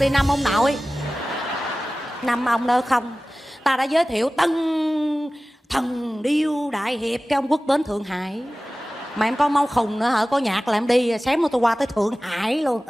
đi năm ông nội. Năm ông nữa không. Ta đã giới thiệu tân thần điêu đại hiệp cái ông quốc đến thượng hải. Mà em có mau khùng nữa hả? Có nhạc là em đi, xém tôi qua tới thượng hải luôn.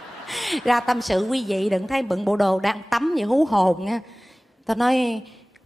Ra tâm sự quý vị, đừng thấy bận bộ đồ đang tắm vậy hú hồn nha. Ta nói,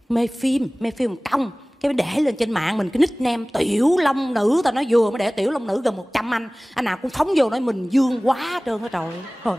mê phim mê phim công. Cái để lên trên mạng mình cái nickname tiểu long nữ. Ta nói vừa mới để tiểu long nữ gần 100 anh. Anh nào cũng phóng vô nói mình dương quá trơn hết trời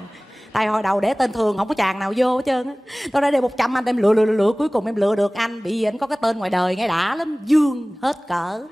tại hồi đầu để tên thường không có chàng nào vô hết trơn á. Tôi đã một 100 anh em lựa lựa lựa, lựa cuối cùng em lựa được anh. Bị gì anh có cái tên ngoài đời nghe đã lắm dương hết cỡ.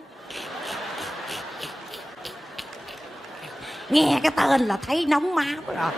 Nghe cái tên là thấy nóng máu rồi.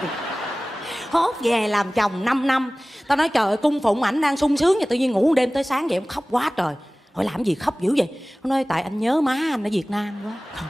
Hốt về làm chồng 5 năm. Tao nói trời ơi, cung phụng ảnh đang sung sướng và tự nhiên ngủ đêm tới sáng vậy em khóc quá trời. Hỏi làm gì khóc dữ vậy? Nó nói tại anh nhớ má anh ở việt nam quá.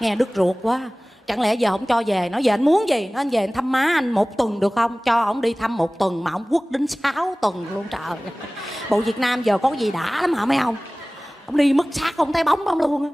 Nghe đứt ruột quá chẳng lẽ giờ không cho về? Nói giờ anh muốn gì? Nói anh về anh thăm má anh một tuần được không? Cho ổng đi thăm một tuần mà ổng quất đến 6 tuần luôn trời bộ việt nam giờ có gì đã lắm hả mấy ông? Ông đi mất xác không thấy bóng ông luôn á.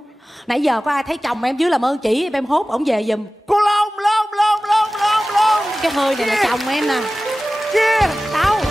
Nãy giờ có ai thấy chồng em dưới làm ơn chỉ em hốt ổng về giùm. Cô long long long long long long. Cái hơi này là chồng em nè. Kia đâu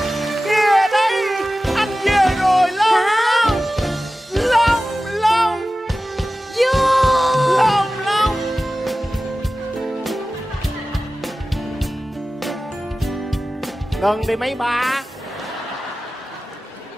ngừng đi mấy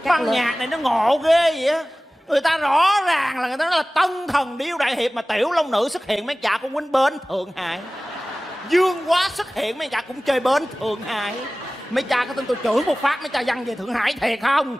Ban là- nhạc này nó ngộ ghê vậy á. Người ta rõ ràng là người ta nói là tân thần điêu đại hiệp Mà tiểu long nữ xuất hiện mấy chả cũng quýnh bến Thượng Hải. Dương quá xuất hiện mấy chả cũng chơi bến Thượng Hải. Mấy cha cái tin tôi chửi một phát mấy cha văng về Thượng Hải thiệt không?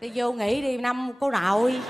Đi vô nghỉ đi năm cô nội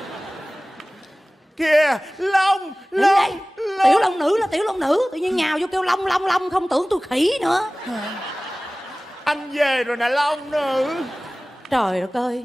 Kìa Long Long, đây. tiểu long. nữ là tiểu long nữ tự nhiên nhào vô kêu long long long không tưởng tôi khỉ nữa anh về rồi nè Long nữ. Trời đất ơi.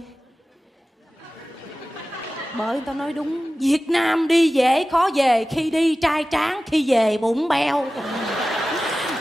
Bởi tao nói đúng việt nam đi dễ khó về. Khi đi trai tráng khi về bụng beo.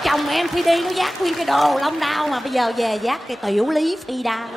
Chồng em khi đi nó giác nguyên cái đồ long đau mà. Bây giờ về giác cái tiểu lý phi đau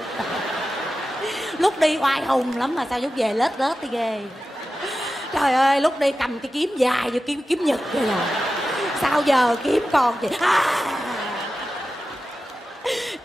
lúc đi oai hùng lắm mà sao lúc về lết lết thì ghê. Trời ơi lúc đi cầm cái kiếm dài như kiếm kiếm nhật vậy là sao giờ kiếm còn vậy? À,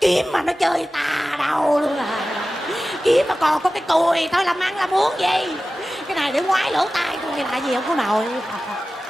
kiếm mà nó chơi tà đâu. Luôn à kiếm mà còn có cái cùi thôi làm ăn là muốn gì? Cái này để ngoái lỗ tai tôi là gì không có nồi.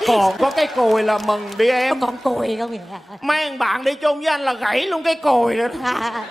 Còn có cái cùi là mừng đi em. Con cùi không vậy? Thằng bạn đi chung với anh là gãy luôn cái cùi rồi à,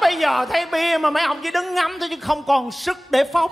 Bây giờ thấy bia mà mấy ông chỉ đứng ngắm thôi chứ không còn sức để phóng.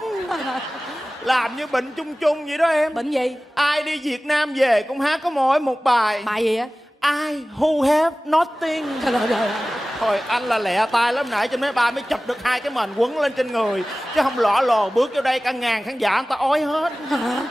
Làm như bệnh chung chung vậy đó em. Bệnh gì? Ai đi Việt Nam về cũng hát có mỗi một bài. Bài gì á I who have nothing? Trời ơi. Trời ơi Thôi anh là lẹ tay lắm nãy cho mấy ba mới chụp được hai cái mền quấn lên trên người. Chứ không lọ lồ bước vô đây cả ngàn khán giả người ta ói hết.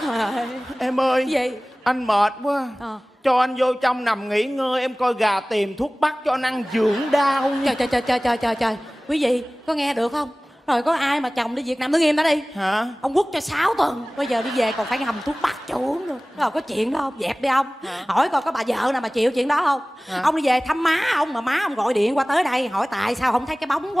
Hả? Em ơi gì anh mệt quá. Ờ. Cho anh vô trong nằm nghỉ ngơi Em coi gà tìm thuốc bắc cho anh ăn dưỡng đau nha. Trời trời trời trời trời trời. Quý vị có nghe được không rồi có ai mà chồng đi việt nam đứng im đó đi. Hả? Ông quất cho 6 tuần bây giờ đi về còn phải hầm thuốc bắc cho uống nữa. Rồi có chuyện đó không? Dẹp đi ông. Hỏi coi có bà vợ nào mà chịu chuyện đó không? Hả? ông đi về thăm má ông mà má ông gọi điện qua tới đây hỏi tại sao không thấy cái bóng của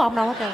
ông đâu hết trơn.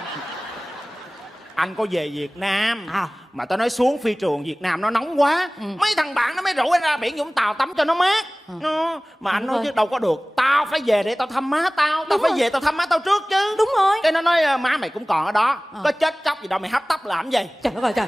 Anh có về Việt Nam. À. Mà tao nói xuống phi trường Việt Nam nó nóng quá. Ừ. Mấy thằng bạn nó mới rủ anh ra biển Vũng Tàu tắm cho nó mát. Nó- Mà anh nói rồi. chứ đâu có được. Tao phải về để tao thăm má tao. Tao Đúng phải rồi. về tao thăm má tao trước chứ. Đúng rồi. Cái nó nói "À, má mày cũng còn ở đó. Ờ. Có chết chóc gì đâu mày hấp tấp làm gì? Trời đất ơi trời.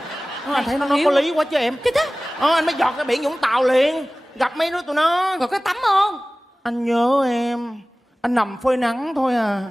Anh thấy nó, nó có lý quá chứ em. Chứ. Thế ờ, Anh mới giọt ra biển Vũng Tàu liền. Gặp mấy đứa tụi nó. Rồi có tắm không? Anh nhớ em. Anh nằm phơi nắng thôi à.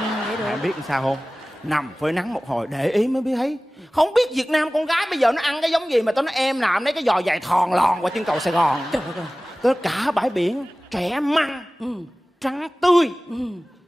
Ừ, vậy được. Em biết làm sao không Nằm phơi nắng một hồi để ý mới biết thấy. Không biết Việt Nam con gái bây giờ nó ăn cái giống gì Mà tao nói em nào lấy cái giò dài thòn lòn qua chân cầu Sài Gòn. Trời ơi Tới cả bãi biển trẻ măng ừ. Trắng tươi ừ.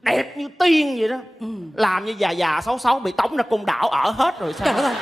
Đẹp như tiên vậy đó. Ừ. Làm như già già xấu xấu bị tống ra cung đảo ở hết rồi trời sao ơi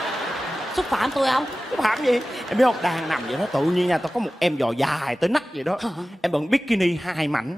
xúc phạm tôi không? Cái phạm gì? Em biết không? Đang nằm vậy đó tự nhiên nha Tao có một em giò dài tới nách vậy đó. Hả? Em bận bikini hai mảnh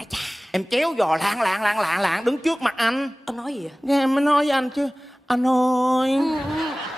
Em chéo giò lạng lạng lạng lạng lạng đứng trước mặt anh. Ông nói gì vậy? Nghe em mới nói với anh chứ. Anh ơi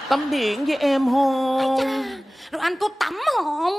Tắm biển với em không? rồi anh có tắm không?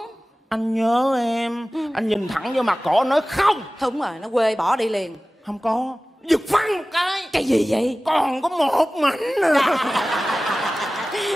Anh nhớ em. Anh nhìn thẳng vô mặt cổ nói không. Đúng rồi nó quê bỏ đi liền. Không có. Giật phăng một cái. Cái gì vậy? Còn có một mảnh à.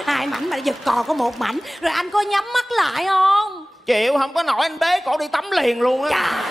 hai mảnh mà giật còn có một mảnh. Rồi anh có nhắm mắt lại không? Chịu không có nổi anh bế cổ đi tắm liền luôn á.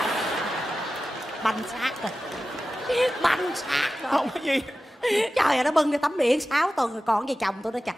Banh xác rồi. Banh xác rồi. Không có gì. Trời ơi nó bưng cái tắm biển 6 tuần rồi còn gì chồng tôi nó chặt.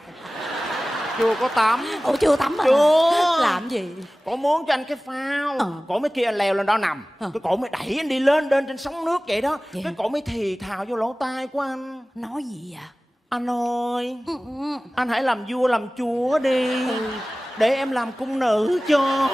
Chưa có tắm. Ủa chưa tắm à Chưa. làm gì? Cổ muốn cho anh cái phao. Ờ. cổ mới kia anh leo lên đó nằm. Ờ. cái cổ mới đẩy anh đi lên lên trên sóng nước vậy đó. Vậy cái hả? cổ mới thì thào vô lỗ tai của anh. Nói gì à anh ơi. Ừ, ừ. anh hãy làm vua làm chúa đi. Để em làm cung nữ cho.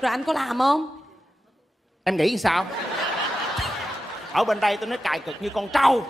Rồi anh có làm không em nghĩ sao? Ở bên đây tôi nói cài cực như con trâu.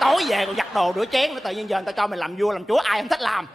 Tối về còn giặt đồ rửa chén nữa tự nhiên giờ người ta cho mày làm vua làm chúa ai không thích làm?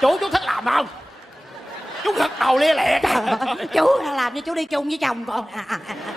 Chú chú thích làm không? Chú gật đầu lia lẹ. Chú làm cho chú đi chung với chồng con. À, à, à. à.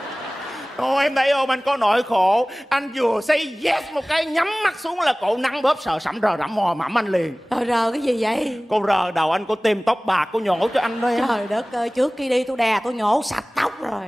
Ôi em thấy không? Anh có nỗi khổ. Anh vừa say yes một cái nhắm mắt xuống là cổ nắng bóp sợ sẩm rờ rẫm mò mẫm anh liền. Rồi rờ cái gì vậy? Cô rờ đầu anh cô tìm tóc bạc cô nhổ cho anh đó em trời đất ơi trước khi đi tôi đè tôi nhổ sạch tóc rồi.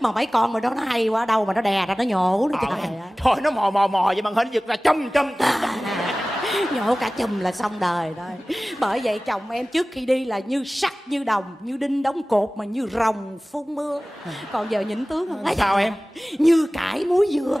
Mà mấy con mà đó nó hay quá đâu mà nó đè ra nó nhổ nữa Ờ, trời ơi Trời nó mò mò mò vậy bằng hình giật ra chum chum chum. nhổ cả chùm là xong đời rồi. Bởi vậy chồng em trước khi đi là như sắt như đồng như đinh đóng cột mà như rồng phun mưa. Còn giờ nhịn tướng không? Lấy Sao em? như cải muối dừa.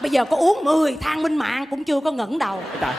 Bây giờ có uống 10 thang minh mạng cũng chưa có ngẩng đầu. Trời.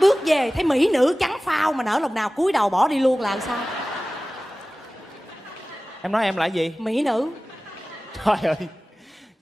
Bước về thấy mỹ nữ trắng phao mà nở lòng nào cúi đầu bỏ đi luôn là làm sao? Em nói em là gì? Mỹ nữ. Trời ơi.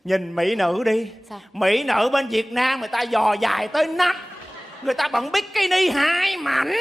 Nhìn mỹ nữ đi. Sao? Mỹ nữ bên Việt Nam người ta dò dài tới nách Người ta bận bikini hai mảnh.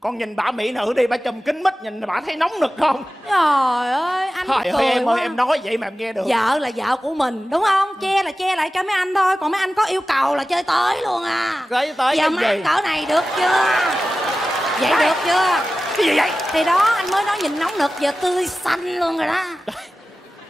Con nhìn bà mỹ nữ đi bà chùm kính mít Nhìn bà thấy nóng nực không? Trời ơi anh Trời ơi em quá. ơi em nói vậy mà em nghe được. Vợ là vợ của mình đúng không? Che là che lại cho mấy anh thôi còn mấy anh có yêu cầu là chơi tới luôn à. Tới tới giờ cái mắt gì? cỡ này được chưa? Vậy được chưa? Cái gì vậy? Thì đó anh mới nói nhìn nóng nực giờ tươi xanh luôn rồi đó.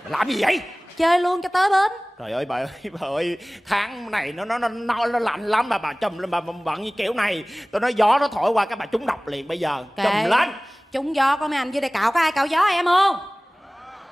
Làm gì vậy? Chơi luôn cho tới bến Trời ơi bà ơi bà ơi Tháng này nó nó nó nó, nó lạnh lắm mà bà chùm lên bà, bận như kiểu này. Tôi nói gió nó thổi qua cái bà trúng độc liền bây giờ Kệ. Chùm lên. Trúng gió có mấy anh dưới đây cạo có ai cạo gió em không?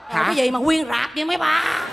Hả? Cái gì mà nguyên rạp vậy mấy bà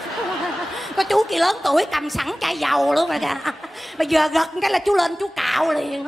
có chú kia lớn tuổi cầm sẵn chai dầu luôn rồi kìa. Bây giờ gật cái là chú lên chú cạo liền.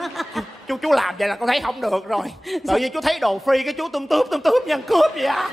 Chú chú làm vậy là con thấy không được rồi. Tự nhiên chú thấy đồ free cái chú tùm tướp tùm tướp nhân cướp vậy à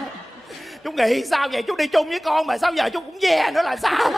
Chú nghĩ sao vậy? Chú đi chung với con mà sao giờ chú cũng ve nữa là sao?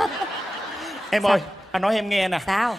Em ơi anh nói em nghe nè. Sao?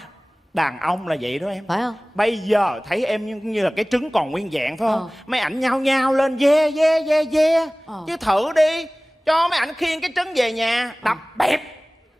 Đàn ông là vậy đó em. Phải không? Bây giờ thấy em như, như là cái trứng còn nguyên vẹn phải không? Ờ. Mấy ảnh nhao nhao lên ve ve ve ve. Ờ. Chứ thử đi. Cho mấy ảnh khiêng cái trứng về nhà. Đập bẹp.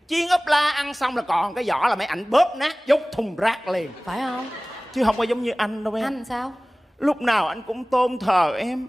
Chiên ốp la ăn xong là còn cái vỏ là mấy ảnh bóp nát Dốc thùng rác liền. Phải không? Chứ không có giống như anh đâu em. Anh sao? Lúc nào anh cũng tôn thờ em.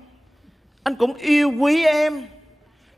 Anh cũng yêu quý em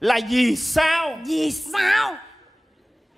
Là vì sao? Vì sao?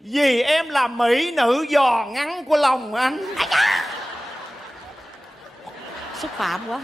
Vì em là mỹ nữ giò ngắn của lòng anh. Xúc phạm quá.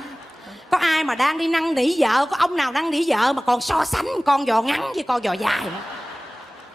Có ai mà đang đi năn nỉ vợ có ông nào năn nỉ vợ mà còn so sánh con giò ngắn với con giò dài? Nữa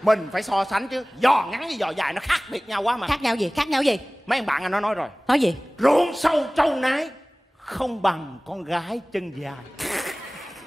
Mình phải so sánh chứ. Giò ngắn với giò dài nó khác biệt nhau quá mà. Khác nhau gì? Khác nhau gì? Mấy anh bạn anh nó nói rồi. Nói gì? Ruộng sâu trâu nái Không bằng con gái chân dài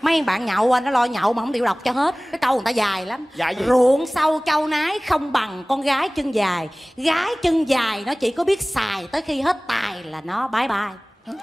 mấy bạn nhậu anh nó lo nhậu mà không chịu đọc cho hết. Cái câu người ta dài lắm. Dài gì? ruộng sâu châu nái không bằng con gái chân dài. Gái chân dài nó chỉ có biết xài tới khi hết tài là nó bye bye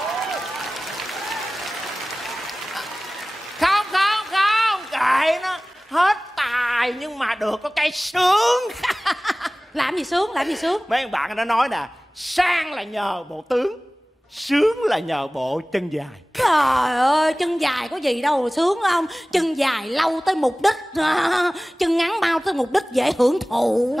Không không không. Kệ nó. Hết tài nhưng mà được có cây sướng. Làm gì sướng làm gì sướng? Mấy bạn nó nói nè Sang là nhờ bộ tướng Sướng là nhờ bộ chân dài. Trời ơi chân dài có gì đâu sướng không? Chân dài lâu tới mục đích. À, chân ngắn mau tới mục đích dễ hưởng thụ.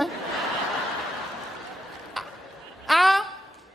À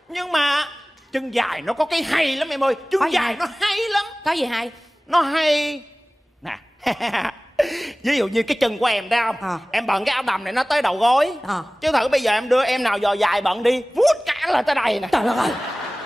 Nhưng mà Chân dài nó có cái hay lắm em ơi. Chân Có dài hay? nó hay lắm. Có gì hay? Nó hay. Nè Ví dụ như cái chân của em đó không Ờ. Em bận cái áo đầm này nó tới đầu gối. Ờ. Chứ thử bây giờ em đưa em nào giò dài bận đi Vút cả là tới đây nè. Trời đất ơi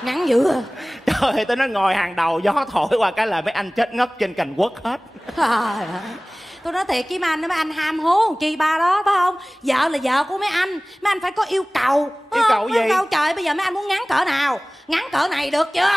ngắn dữ à. Trời ơi, tôi nó ngồi hàng đầu gió thổi qua cái là mấy anh chết ngất trên cành quất hết Trời ơi. tôi nói thiệt với mấy anh đó mấy anh ham hố chi ba đó phải không vợ là vợ của mấy anh mấy anh phải có yêu cầu Yêu không? cầu Yêu gì? cầu trời bây giờ mấy anh muốn ngắn cỡ nào ngắn cỡ này được chưa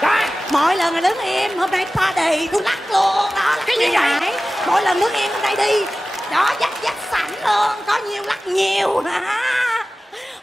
Trời mỗi lần là đứng im hôm nay party tôi lắc luôn đó lắc Cái gì vậy? vậy mỗi lần đứng im hôm nay đi đó dắt dắt sẵn luôn có nhiều lắc nhiều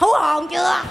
hú hồn chưa?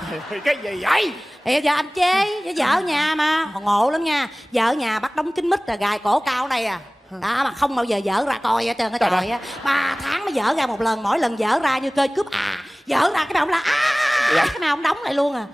Cái gì vậy? Thì giờ anh chê với vợ nhà mà. Ngộ lắm nha. Vợ nhà bắt đóng kính mít rồi gài cổ cao ở đây à. Đó mà không bao giờ dở ra coi hết trơn á Trời á. Ba tháng mới dở ra một lần mỗi lần dở ra như chơi cướp à. Dở ra cái mà ông là à Dạ. cái mà ông đóng lại luôn à.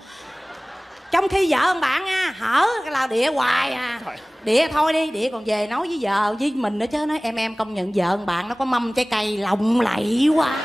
Trong khi vợ ông bạn nha hở cái là địa hoài à. Trời. địa thôi đi địa còn về nói với vợ với mình nữa chứ nói em em công nhận vợ ông bạn nó có mâm trái cây lộng lẫy quá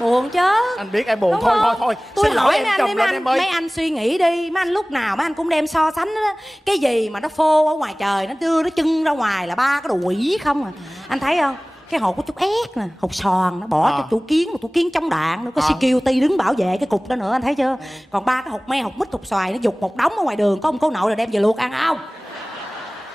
buồn chứ. Anh biết em buồn Đúng thôi không? thôi. Thôi tôi xin lỗi hỏi em mấy anh em anh, ơi. mấy anh suy nghĩ đi. Mấy anh lúc nào mấy anh cũng đem so sánh đó. cái gì mà nó phô ở ngoài trời nó đưa nó chân ra ngoài là ba cái đồ quỷ không à. Anh thấy không? Cái hột có chút ép nè hột sòn nó bỏ À. cho tủ kiến một tủ kiến chống đạn nữa có À. security đứng bảo vệ cái cục đó nữa anh thấy chưa? Còn ba cái hột me hột mít hột xoài nó dục một đống ở ngoài đường có ông cố nội rồi đem về luộc ăn không?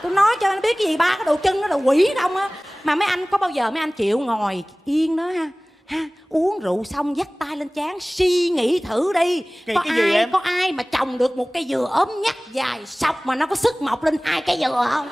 Tôi nói cho anh biết cái gì ba cái đồ chân nó là quỷ không á. Mà mấy anh có bao giờ mấy anh chịu ngồi yên đó ha ha uống rượu xong dắt tay lên trán suy nghĩ thử đi. Nghĩ có cái ai gì em? có ai mà trồng được một cây dừa ốm nhắc dài sọc mà nó có sức mọc lên hai cây dừa không?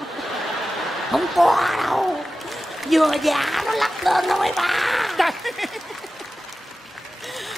Không có đâu. Dừa già nó lắc lên thôi ba.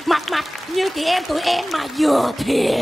Mặt mặt như chị em tụi em mà dừa thiệt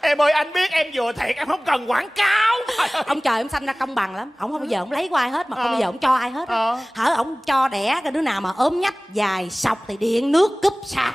em ơi anh biết em vừa thiệt em không cần quảng cáo. Ông trời ông sanh ra công bằng lắm. Ông không bao giờ ông lấy của ai hết mà không Ờ. bao giờ ông cho ai hết. Ờ. hở ông cho đẻ cái đứa nào mà ốm nhách dài sọc thì điện nước cúp sạch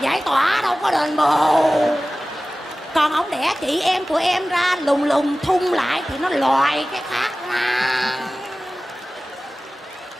giải tỏa đâu có đền bù. Còn ông đẻ chị em tụi em ra lùng lùng thun lại thì nó lòi cái khác mà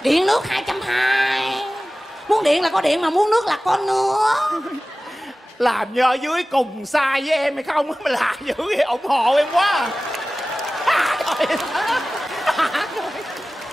điện nước hai trăm hai. Muốn điện là có điện mà muốn nước là có nước làm như ở dưới cùng sai với em hay không? Mà là dữ vậy ủng hộ em quá. À, trời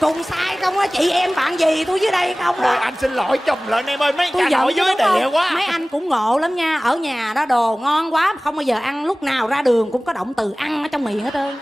cùng sai không á chị em bạn gì tôi dưới đây không Thôi đó anh xin lỗi chùm lên em ơi mấy tôi nội chứ dưới không? địa quá. Mấy anh cũng ngộ lắm nha ở nhà đó đồ ngon quá không bao giờ ăn lúc nào ra đường cũng có động từ ăn ở trong miệng hết trơn.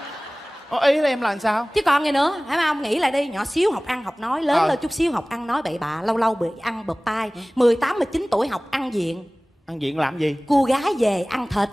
Ủa, ý là em là sao? Chứ còn gì nữa hả mà ông? Nghĩ lại đi nhỏ xíu học ăn học nói lớn Ờ. lên chút xíu học ăn nói bậy bạ lâu lâu bị ăn bợp tai. 18 19 tuổi học ăn diện ăn diện làm gì? Cô gái về ăn thịt.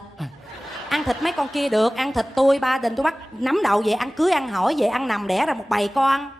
Ăn thịt mấy con kia được ăn thịt tôi ba đình tôi bắt nắm đầu về ăn cưới ăn hỏi về ăn nằm đẻ ra một bầy con.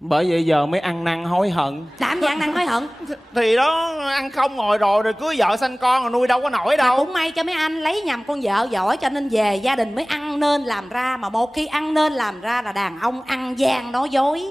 Bởi vậy giờ mới ăn năn hối hận. Làm gì ăn năn hối hận? Thì đó ăn không ngồi rồi rồi cưới vợ sanh con rồi nuôi đâu có nổi Mà đâu cũng may cho mấy anh lấy nhầm con vợ giỏi cho nên về gia đình mới ăn nên làm ra. Mà một khi ăn nên làm ra là đàn ông ăn gian nói dối.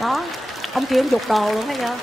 Đó ông kia ông dục đồ luôn thấy chưa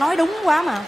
nói đúng quá mà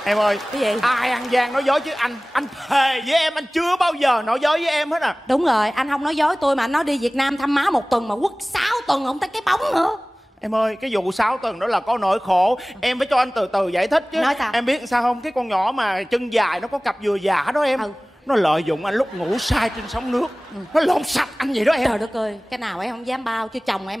em ơi cái gì? ai ăn gian nói dối chứ? Anh anh thề với em anh chưa bao giờ nói dối với em hết à. Đúng rồi anh không nói dối tôi mà anh nói đi việt nam thăm má một tuần mà quất 6 tuần không thấy cái bóng nữa. Em ơi cái vụ 6 tuần đó là có nỗi khổ. Em phải cho anh từ từ giải thích chứ. Nói sao? em biết sao không? Cái con nhỏ mà chân dài nó có cặp vừa giả đó em. Ừ. nó lợi dụng anh lúc ngủ sai trên sóng nước. Nó lột sạch anh vậy đó em. Trời đất ơi cái nào em không dám bao chứ chồng em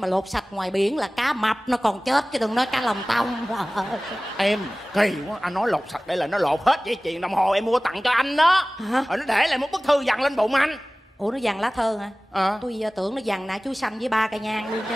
mà lột sạch ngoài biển là cá mập nó còn chết chứ đừng nói cá lòng tông. Em kỳ quá anh nói lột sạch đây là nó lột hết dây chuyền đồng hồ em mua tặng cho anh đó. Hả? rồi nó để lại một bức thư dằn lên bụng anh. Ủa nó dằn lá thơ hả? À, tôi giờ tưởng nó dằn nạ chuối xanh với ba cây nhang luôn chứ.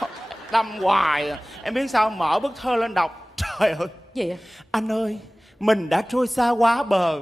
Đâm hoài à. em biết sao mở bức thơ lên đọc. Trời ơi. Gì vậy? anh ơi mình đã trôi xa quá bờ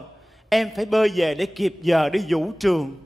em phải bơi về để kịp giờ đi vũ trường.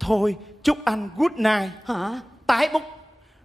Thôi chúc anh good night. Hả? Tái bút.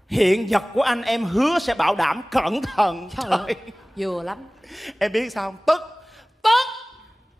Hiện vật của anh em hứa sẽ bảo đảm cẩn thận. Trời ơi. vừa lắm. Em biết sao không? Tức tức.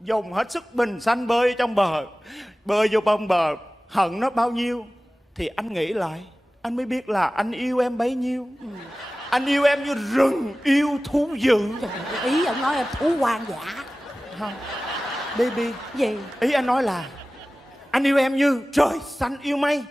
Dùng hết sức bình xanh bơi trong bờ. Bơi vô bông bờ hận nó bao nhiêu thì anh nghĩ lại. Anh mới biết là anh yêu em bấy nhiêu. Anh yêu em như rừng yêu thú dữ. Trời ý ông nói em thú quan dã. Không baby. Gì? Ý anh nói là anh yêu em như trời xanh yêu mây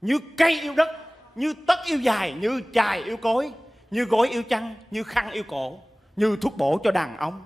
như cây yêu đất như tất yêu dài như chài yêu cối như gối yêu chăn như khăn yêu cổ như thuốc bổ cho đàn ông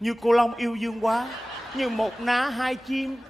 như cô long yêu dương quá như một ná hai chim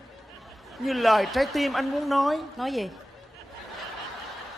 như lời trái tim anh muốn nói. Nói gì?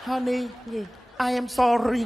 Honey gì? I am sorry.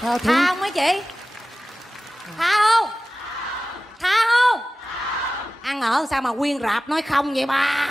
Tha thứ. Tha không mấy chị? Tha không tha không? Ăn ở sao mà nguyên rạp nói không vậy ba?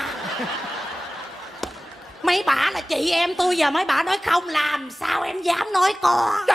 Mấy bà là chị em tôi giờ mấy bà nói không làm sao em dám nói có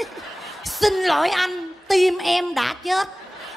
xin lỗi anh tim em đã chết.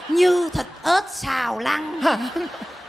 Như thịt ớt xào lăn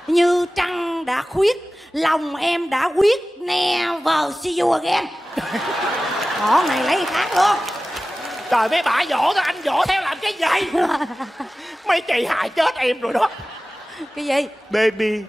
như trăng đã khuyết lòng em đã quyết. Never see you again. Đó này lấy khác luôn trời mấy bà dỗ thôi anh dỗ theo làm cái gì? Mấy chị hại chết em rồi đó. Cái gì? Baby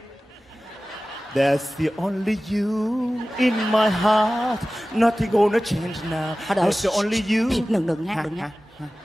There's the only you in my heart. Nothing gonna change now. There's the only you. Đừng đừng hát đừng hát.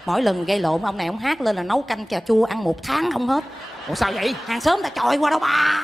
mỗi lần gây lộn ông này ông hát lên là nấu canh cà chua ăn một tháng không hết Ủa sao vậy? hàng xóm ta chọi qua đâu ba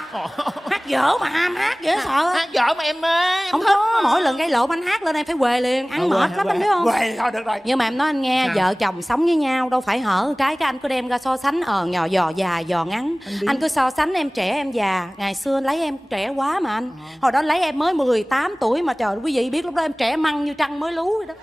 hát dở mà ham hát dễ sợ. Hát vợ mà em em không có mỗi lần gây lộn anh hát lên em phải quề liền ăn Ờ, mệt lắm anh biết không? Quê thôi được rồi. Nhưng mà em nói anh nghe vợ chồng sống với nhau đâu phải hở cái cái anh cứ đem ra so sánh ờ nhỏ giò dài giò ngắn. Anh cứ so sánh em trẻ em già ngày xưa lấy em trẻ quá mà anh. Ờ. hồi đó lấy em mới 18 tuổi mà trời quý vị biết lúc đó em trẻ măng như trăng mới lú vậy đó.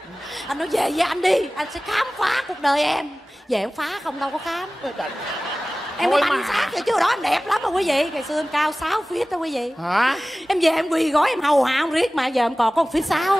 Anh nói về với anh đi anh sẽ khám phá cuộc đời em. Về em phá không đâu có khám em Thôi mới banh mà. xác vậy chứ đó em đẹp lắm mà quý vị. Ngày xưa em cao 6 feet đó quý vị. Hả? em về em quỳ gói em hầu hạ ông riết mà giờ em còn có một feet sáu.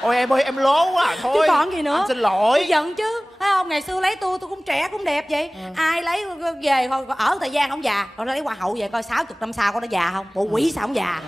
Ôi em ơi em lố quá. À, thôi chứ còn gì nữa. Anh xin lỗi. Tôi giận chứ. Thấy không? Ngày xưa lấy tôi tôi cũng trẻ cũng đẹp vậy. Ai lấy về ở thời gian không già. Còn lấy hoa hậu về coi 60 năm sau con nó già không? Bộ quỷ sao không già?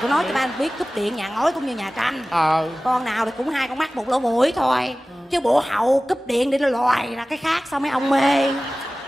Tôi nói cho ba anh biết cúp điện nhà ngói cũng như nhà tranh. Ờ. Con nào thì cũng hai con mắt một lỗ mũi thôi. Chứ bộ hậu cúp điện đi nó loài ra cái khác sao mấy ông mê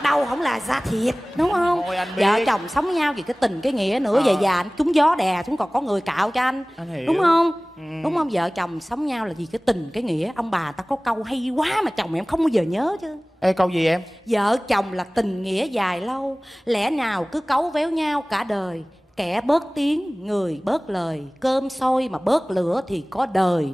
đâu không là da thịt. Đúng không? Biết. vợ chồng sống với nhau vì cái tình cái nghĩa nữa về Ờ. già anh trúng gió đè xuống còn có người cạo cho anh, Anh đúng không? Ừ. đúng không? Vợ chồng sống nhau là vì cái tình cái nghĩa. Ông bà ta có câu hay quá mà chồng em không bao giờ nhớ chứ. Ê câu gì em? vợ chồng là tình nghĩa dài lâu. Lẽ nào cứ cấu véo nhau cả đời? Kẻ bớt tiếng người bớt lời. Cơm sôi mà bớt lửa thì có đời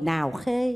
nào khê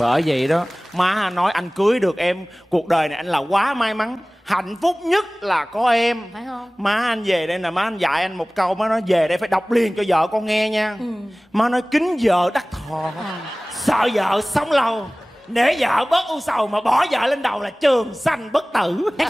Bởi vậy đó. Má nói anh cưới được em Cuộc đời này anh là quá may mắn. Hạnh phúc nhất là có em. Phải không? Má anh về đây nè Má anh dạy anh một câu Má nói về đây phải đọc liền cho vợ con nghe nha. Ừ. Má nói kính vợ đắc thọ À. Sợ vợ sống lâu. Để vợ bớt u sầu Mà bỏ vợ lên đầu là trường sanh bất tử. Thấy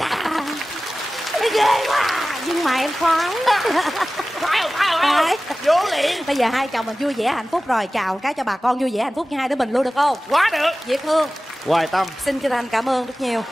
ghê quá à. Nhưng mà em khoái Phải không? Phải không? Phải. Vô liền Bây giờ hai chồng mình vui vẻ hạnh phúc rồi Chào cái cho bà con vui vẻ hạnh phúc như hai đứa mình luôn được không Quá được Diệp Hương Hoài Tâm Xin chân thành cảm ơn rất nhiều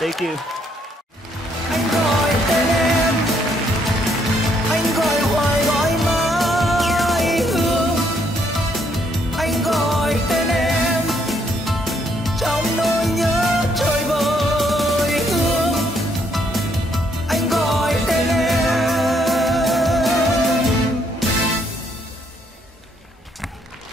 Thank you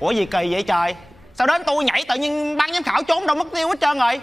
Ủa gì kỳ vậy trời? Sao đến tôi nhảy tự nhiên ban giám khảo trốn đâu mất tiêu hết trơn rồi.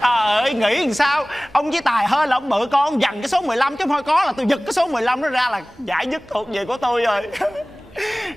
Trời ơi, nghĩ làm sao? Ông với Tài hơi là ông bự con Dành dằn cái số 15 chứ không thôi có là tôi giật cái số 15 nó ra là giải dứt thuộc về của tôi rồi.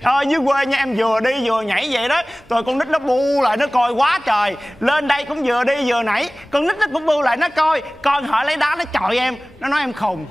Thôi, dưới quê nha, em vừa đi vừa nhảy vậy đó. Rồi con nít nó bu lại, nó coi quá trời. Lên đây cũng vừa đi vừa nảy Con nít nó cũng bu lại, nó coi. Con hỏi lấy đá, nó chọi em. Nó nói em khùng.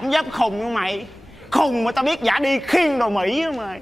Không dám khùng như mày. Khùng mà tao biết giả đi khiên đồ Mỹ mà mày.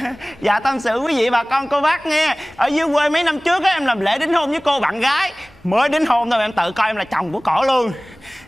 dạ tâm sự quý vị bà con, cô bác nghe. Ở dưới quê mấy năm trước á, em làm lễ đính hôn với cô bạn gái. Mới đính hôn thôi, em tự coi em là chồng của cổ luôn.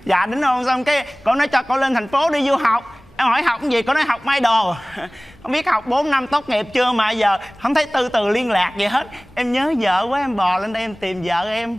Dạ đính hôn xong cái cổ nói cho cổ lên thành phố đi du học. Em hỏi học cái gì? Cổ nói học may đồ. Không biết học 4 năm tốt nghiệp chưa mà giờ không thấy từ từ liên lạc gì hết. Em nhớ vợ quá, em bò lên đây em tìm vợ em.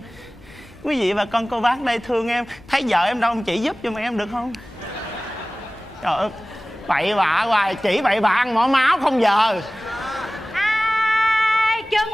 Quý vị bà con, cô bác đây thương em. Thấy vợ em đâu chị giúp cho mà em được không? Trời ơi bậy bạ hoài chỉ bậy bạ ăn mỏ máu không giờ. Ai chân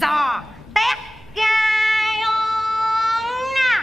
giò tét gai on nè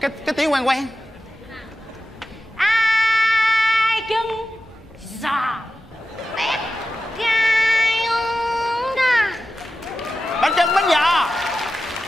cái cái tiếng quen quen. Ai chân giò tét gai on nè bánh chân bánh giò.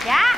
Dạ.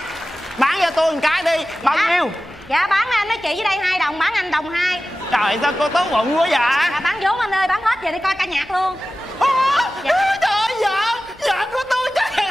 Bán cho tôi một cái đi bao Dạ. nhiêu? Dạ bán anh nói chị với đây hai đồng bán anh đồng hai trời sao cô tốt bụng quá vậy? Dạ bán vốn anh ơi bán hết về đi coi ca nhạc luôn. Ủa, Dạ. trời ơi vợ vợ của tôi trời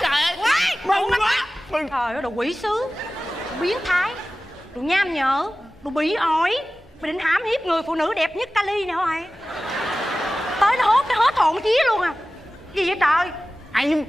trời ơi mừng quá. Mừng. Trời ơi đồ quỷ sứ. Biến thái. Đồ nham nhở. Đồ bỉ ổi. Mày định hãm hiếp người phụ nữ đẹp nhất Cali nè mày? Tới nó hốt cái hết hồn chí luôn à. Gì vậy trời? Vậy?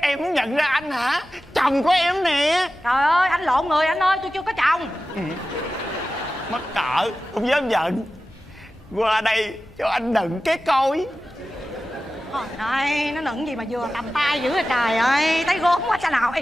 Em không nhận ra anh hả? Chồng của em nè. Trời ơi anh lộn người anh ơi tôi chưa có chồng. Mắc cỡ không dám giận qua đây cho anh đựng cái coi. Ơi, nó nựng gì mà vừa tầm tay dữ rồi trời ơi. Thấy gốm quá sao nào.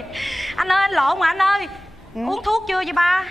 Anh ơi, anh lộn mà anh ơi. Uống thuốc chưa vậy ba?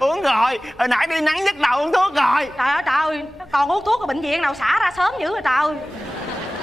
Uống rồi hồi nãy đi nắng nhức đầu uống thuốc rồi. Trời ơi trời ơi, còn hút thuốc ở bệnh viện nào xả ra sớm dữ rồi trời.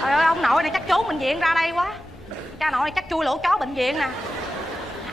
Trời ơi ông nội này chắc trốn bệnh viện ra đây quá cha nội chắc chui lỗ chó bệnh viện nè.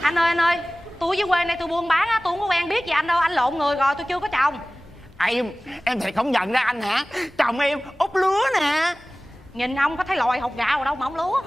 Anh ơi anh ơi tôi với quê này tôi buôn bán á tôi không có quen biết gì anh đâu anh lộn người rồi tôi chưa có chồng. Em em thiệt không nhận ra anh hả? Chồng em út lúa nè. Nhìn ông có thấy lòi hột gạo đâu mà ông lúa.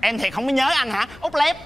Em thiệt không có nhớ anh hả? Út lép.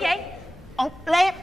Cái gì? Út lép.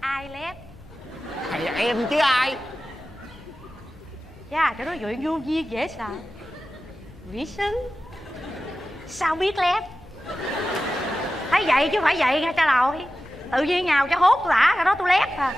Ai lép? Thì em chứ ai Dạ, trời nói chuyện vô duyên dễ sợ. Vĩ xứng. Sao biết lép Thấy vậy chứ phải vậy nghe cha lội. Tự nhiên nhào cho hốt lã cái đó tôi lép à.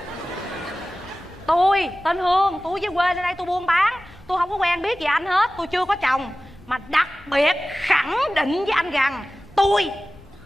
Tôi, tên Hương, tôi với quê lên đây tôi buôn bán. Tôi không có quen biết gì anh hết, tôi chưa có chồng. Mà đặc biệt khẳng định với anh rằng Tôi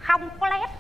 không có lép.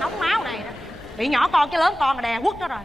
Nóng máu này đó. Bị nhỏ con chứ lớn con là đè quất đó rồi.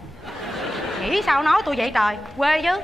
Nghĩ sao nói tôi vậy trời? Quê chứ.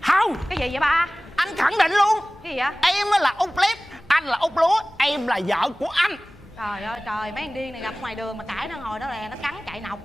Không. Cái gì vậy ba? Anh khẳng định luôn. Cái gì vậy? Em là út lép anh là út lúa em là vợ của anh. Trời ơi trời mấy thằng điên này gặp ngoài đường mà cãi nó ngồi đó lè nó cắn chạy nọc.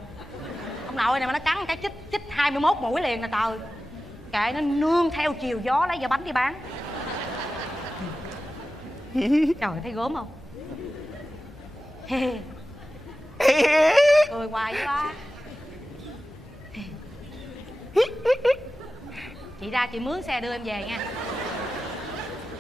Ông nội này mà nó cắn cái chích chích 21 mũi liền nè trời. Kệ nó nương theo chiều gió lấy giờ bánh đi bán. Trời thấy gớm không? Cười hoài ba Chị ra chị mướn xe đưa em về nha.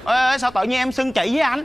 Ê, ê, sao tự nhiên em xưng chị với anh?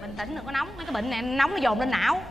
Bình tĩnh đừng có nóng Mấy cái bệnh này nóng nó dồn lên não.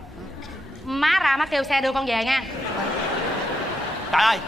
Má ra má kêu xe đưa con về nha. Trời ơi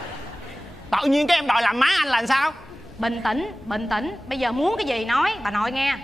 tự nhiên cái em đòi làm má anh là sao? Bình tĩnh, bình tĩnh Bây giờ muốn cái gì nói bà nội nghe.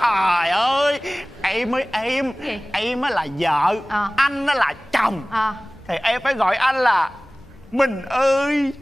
Trời ơi em ơi em gì? em á là vợ Ờ. anh á là chồng. À, thì em phải gọi anh là mình ơi.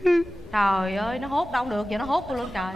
Trời ơi nó hốt đâu được Giờ nó hốt tôi luôn trời.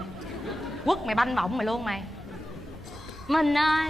Quất mày banh bọng mày luôn mày. Mình ơi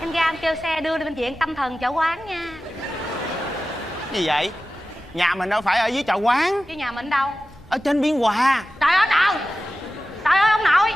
Em ra em kêu xe đưa đi bệnh viện tâm thần chợ quán nha. Gì vậy? Nhà mình đâu phải ở dưới chợ quán. Chứ nhà mình đâu? Ở trên biên hòa. Trời ơi trời Trời ơi ông nội.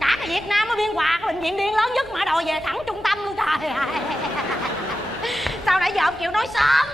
Cả cái Việt Nam ở Biên Hòa Cái bệnh viện điên lớn nhất mà đòi về thẳng trung tâm luôn trời. Ơi Sao nãy giờ ông chịu nói sớm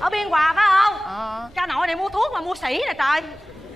Ở Biên Hòa phải không? Ờ. Cha nội này mua thuốc mà mua sỉ nè trời.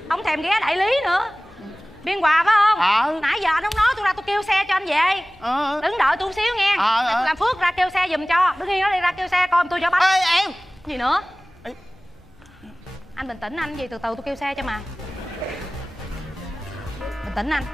Không thèm ghé đại lý nữa. Biên Hòa phải không? Ờ. Nãy giờ anh không nói tôi ra tôi kêu xe cho anh về. Ờ. Đứng đợi tôi xíu nghe. Ờ, ờ. làm phước ra kêu xe giùm cho. Đứng yên đó đi ra kêu xe coi tôi cho bánh ê em. Gì nữa? Ê. Anh bình tĩnh anh gì từ từ tôi kêu xe cho mà. Bình tĩnh anh.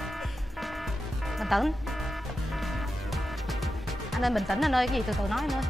Bình tĩnh. Anh ơi bình tĩnh anh ơi cái gì từ từ nói anh ơi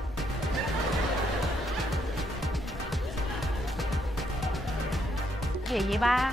gì vậy ba?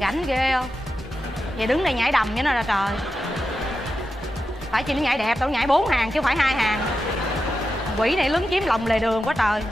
Rảnh ghê không? Vậy đứng đây nhảy đầm với nó là trời? Phải chi nó nhảy đẹp tao nhảy bốn hàng chứ không phải hai hàng. Quỷ này lấn chiếm lòng lề đường quá trời.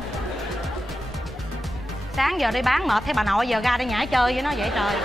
Sáng giờ đi bán mệt, thấy bà nội giờ ra đây nhảy chơi với nó vậy trời.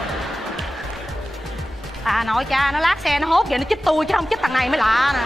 À nội cha nó lát xe nó hốt vậy nó chích tôi chứ không chích thằng này mới lạ nè.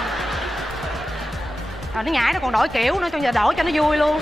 Rồi nó nhảy nó còn đổi kiểu nữa, cho giờ đổi cho nó vui luôn.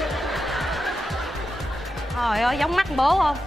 Trời ơi, giống mắt bố không?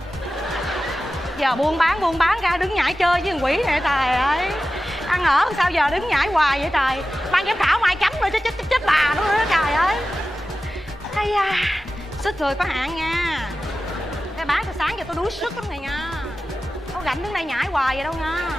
Giờ buôn bán buôn bán ra đứng nhảy chơi với thằng quỷ này trời ơi. Ăn ở sao giờ đứng nhảy hoài vậy trời. Ban giám khảo mai chấm rồi chết chết chết bà đó trời ơi. Hay à Sức người có hạn nha. Cái bán từ sáng giờ tôi đuối sức lắm này nha. Có rảnh đứng đây nhảy hoài vậy đâu nha.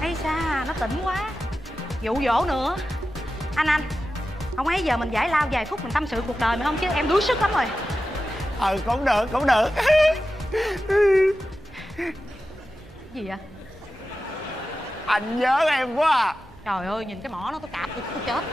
Hay xa, nó tỉnh quá. Dụ dỗ nữa. Anh anh, Không ấy giờ mình giải lao vài phút mình tâm sự cuộc đời mình không chứ em đuối sức lắm rồi. Ừ cũng được cũng được. Gì vậy? Anh nhớ em quá à. Trời ơi nhìn cái mỏ nó tôi cạp tôi, tôi chết.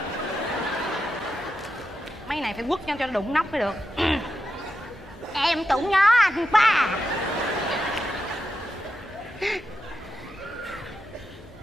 Mấy này phải quất cho cho nó đụng nóc mới được. Em cũng nhớ anh ba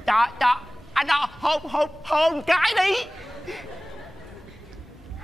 cho cho anh ơi hôn hôn hôn cái đi.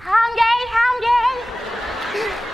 Không dây không dây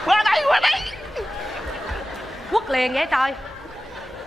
qua đây qua đây. Quất liền vậy trời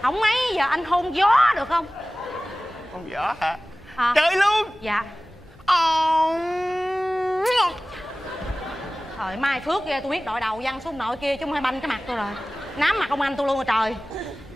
Không mấy giờ anh hôn gió được không? Không dở hả? À, chơi luôn. Dạ. Ờ, Trời mai phước ghê tôi biết đội đầu văng xuống nội kia chứ không hay banh cái mặt tôi rồi. Nám mặt ông anh tôi luôn rồi trời.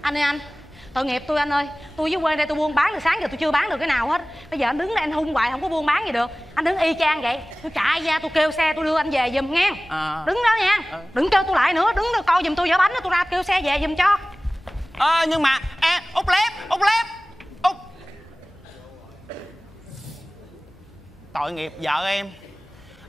Anh ơi anh tội nghiệp tôi anh ơi. Tôi dưới quê đây tôi buôn bán từ sáng giờ tôi chưa bán được cái nào hết. Bây giờ anh đứng đây anh hung hoài không có buôn bán gì được. Anh đứng y chang vậy. Tôi chạy ra tôi kêu xe tôi đưa anh về giùm nghe. À. đứng đó nha. Ừ. đừng kêu tôi lại nữa đứng đó coi giùm tôi vỏ bánh đó tôi ra kêu xe về giùm cho Ờ nhưng mà em út lép út lép út tội nghiệp vợ em.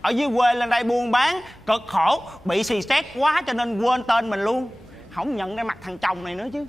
Ở dưới quê lên đây buôn bán, cực khổ, bị xì xét quá cho nên quên tên mình luôn. Không nhận ra mặt thằng chồng này nữa chứ.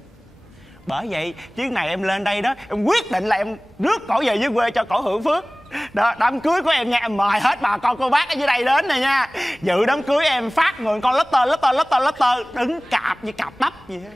Bởi vậy, chuyến này em lên đây đó, em quyết định là em rước cổ về dưới quê cho cổ hưởng phước. Đó, đám cưới của em nha, em mời hết bà con cô bác ở dưới đây đến này nha. Dự đám cưới em phát người con lấp tơ lấp tơ lấp tơ lấp tơ, đứng cạp như cạp bắp gì hết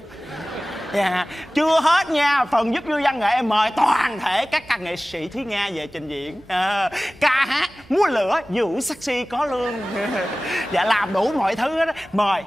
Dạ, chưa hết nha Phần giúp vui văn nghệ em mời toàn thể các ca nghệ sĩ Thúy Nga về trình diễn. À, Ca hát, múa lửa, vũ sexy có lương. Dạ làm đủ mọi thứ á. Mời.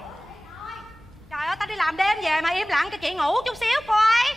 Trời ơi tao đi làm đêm về mà im lặng cho chị ngủ chút xíu coi.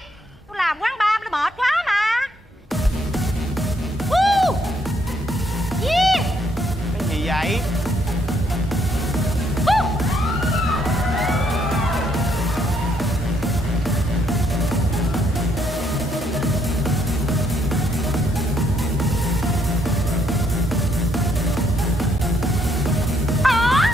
Tôi làm quán bar nó mệt quá mà. Woo! Yeah! Cái gì vậy?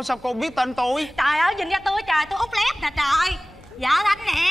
Ồ, sao cô biết tên tôi? Trời ơi nhìn ra tôi trời tôi út lép nè trời. Vợ anh nè.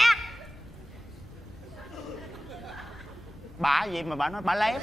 Bà gì mà bà nói bà lép?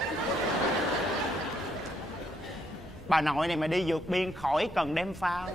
Bà nội này mà đi vượt biên khỏi cần đem phao.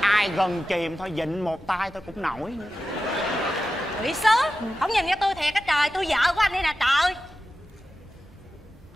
Ai gần chìm thôi dịnh một tay tôi cũng nổi nữa. Sứ Không nhìn ra tôi thiệt á trời Tôi vợ của anh đây nè trời.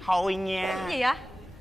Thôi nha. Cái gì vậy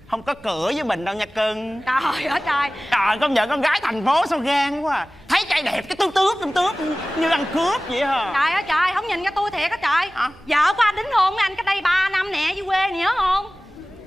Không có cửa với mình đâu nha cưng. Trời ơi trời. Trời công nhận con gái thành phố sao gan quá à. Thấy trai đẹp cái tướp tướp tướp tướp Như ăn cướp vậy hả? Trời ơi trời Không nhìn ra tôi thiệt á trời. Hả? Vợ của anh đính hôn với anh cách đây 3 năm nè dưới quê nhớ không?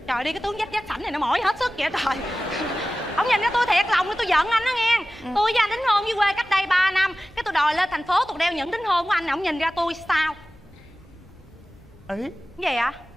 Trời đi cái tướng dách dách sảnh này nó mỏi hết sức vậy trời. Không nhìn ra tôi thiệt lòng tôi giận anh đó nghe. Tôi với anh đính hôn dưới quê cách đây 3 năm Cái tôi đòi lên thành phố tôi đeo những đính hôn của anh Không nhìn ra tôi sao? Ý? Cái gì ạ Ủa,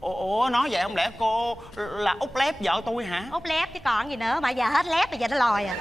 ủa nói vậy không lẽ cô là út lép vợ tôi hả? Út lép chứ còn gì nữa mà giờ hết lép bây giờ nó lòi à.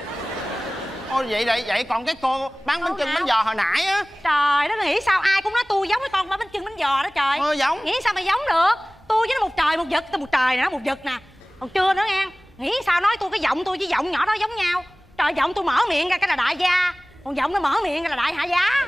Ôi vậy vậy vậy còn cái cô bán bánh chưng bánh giò hồi nãy á. Trời đó nghĩ sao ai cũng nói tôi giống cái con bán bánh chưng bánh giò đó trời. Ờ, giống. nghĩ sao mà giống được? Tôi với nó một trời một vực tôi một trời nè một vực nè. Còn chưa nữa nghe nghĩ sao nói tôi cái giọng tôi với giọng nhỏ đó giống nhau. Trời giọng tôi mở miệng ra cái là đại gia còn giọng nó mở miệng ra là đại hạ giá.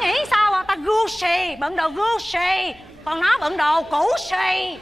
Nghĩ sao à ta Gucci bận đồ Gucci còn nó bận đồ cũ xì.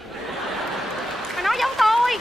Mà nói giống tôi.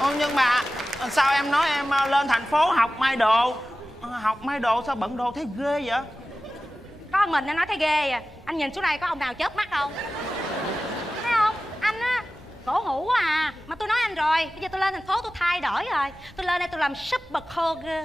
Ồ, nhưng mà sao em nói em ờ, lên thành phố học may đồ? Ờ, Học may đồ sao bận đồ thấy ghê vậy? Có mình anh nói thấy ghê à. Anh nhìn xuống đây có ông nào chớp mắt không? Thấy không? Anh á cổ hủ quá à. Mà tôi nói anh rồi. Bây giờ tôi lên thành phố tôi thay đổi rồi. Tôi lên đây tôi làm super coger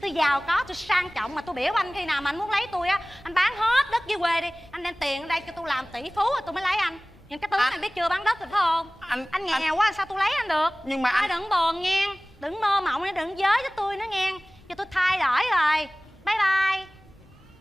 tôi giàu có tôi sang trọng mà tôi biểu anh khi nào mà anh muốn lấy tôi á anh bán hết đất dưới quê đi anh đem tiền ở đây cho tôi làm tỷ phú rồi tôi mới lấy anh. Nhưng cái tướng À. anh biết chưa bán đất rồi phải không? Anh- anh nghèo anh- quá sao tôi lấy anh được? Nhưng mà Thôi anh- đừng buồn nghe đừng mơ mộng nữa đừng giới với tôi nữa nghe cho tôi thay đổi rồi. Bye bye.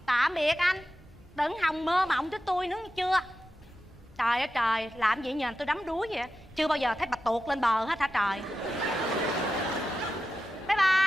Tạm biệt anh. Đừng hòng mơ mộng với tôi nữa nghe chưa? Trời ơi trời làm gì nhìn tôi đắm đuối vậy? Chưa bao giờ thấy bạch tuộc lên bờ hết hả trời? Bye bye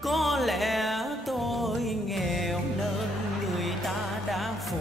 có lẽ tôi nghèo nên người ta đã phụ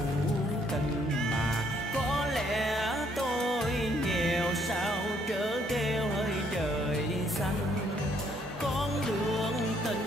tình mà. Có lẽ tôi nghèo sao trở theo hơi trời xanh. Con đường tình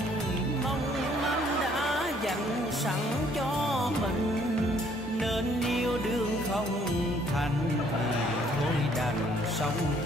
mong manh đã dành sẵn cho mình. Nên yêu đương không thành thì thôi đành sống.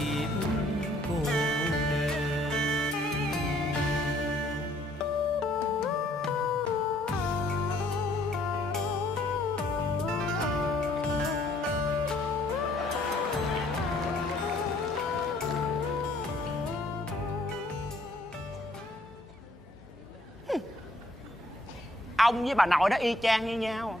Ông với bà nội đó y chang như nhau.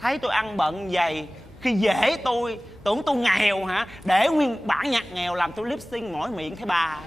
Thấy tôi ăn bận vậy, Khi dễ tôi, Tưởng tôi nghèo hả? Để nguyên bản nhạc nghèo làm tôi lip sync mỗi miệng thấy bà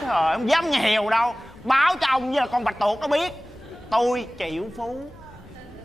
Trời, không dám nghèo đâu. Báo cho ông với là con bạch tuộc nó biết. Tôi triệu phú.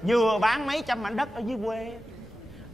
Vừa bán mấy trăm mảnh đất ở dưới quê.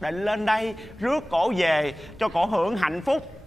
Định lên đây rước cổ về cho cổ hưởng hạnh phúc.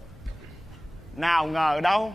Nào ngờ đâu,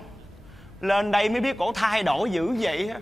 lên đây mới biết cổ thay đổi dữ vậy á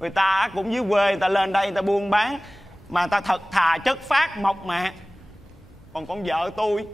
người ta cũng dưới quê người ta lên đây người ta buôn bán, mà ta thật thà chất phát mộc mạc. Còn con vợ tôi,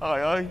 trời ơi,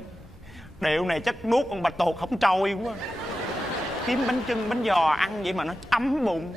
điệu này chắc nuốt, con bạch tuộc không trôi quá. Kiếm bánh trưng bánh giò ăn vậy mà nó ấm bụng.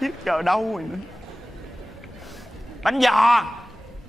Biết chờ đâu rồi nữa. Bánh giò.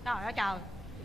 Trời ơi trời,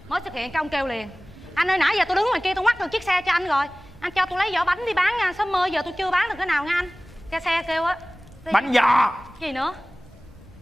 mới xuất hiện cái ông kêu liền. Anh ơi, nãy giờ tôi đứng ngoài kia tôi ngoắt được chiếc xe cho anh rồi. Anh cho tôi lấy vỏ bánh đi bán nha, sớm mơ giờ tôi chưa bán được cái nào nha anh cái xe kêu á. Bánh giò. Gì nữa?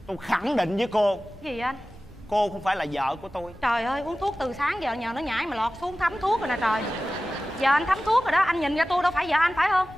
Tôi khẳng định với cô. Gì vậy anh? Cô không phải là vợ của tôi. Trời ơi uống thuốc từ sáng giờ nhờ nó nhảy mà lọt xuống thấm thuốc rồi nè trời. Giờ anh thấm thuốc rồi đó anh nhìn ra tôi đâu phải vợ anh phải không?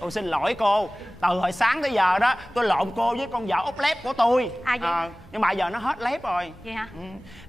Tôi xin lỗi cô. Từ hồi sáng tới giờ đó tôi lộn cô với con vợ ốc lép của tôi. À, vậy? Ờ, nhưng mà giờ nó hết lép rồi. Vậy hả? Ừ.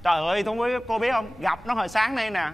trời ơi tôi biết cô biết không? Gặp nó hồi sáng nay nè.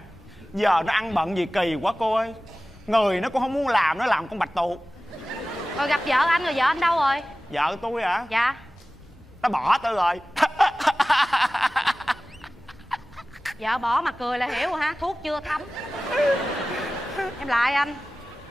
Giờ nó ăn bận gì kỳ quá cô ơi. Người nó cũng không muốn làm nó làm con bạch tuộc rồi gặp vợ anh rồi vợ anh đâu rồi? Vợ tôi hả? Dạ. Nó bỏ tôi rồi. Vợ bỏ mà cười là hiểu rồi ha thuốc chưa thấm. Em lại anh.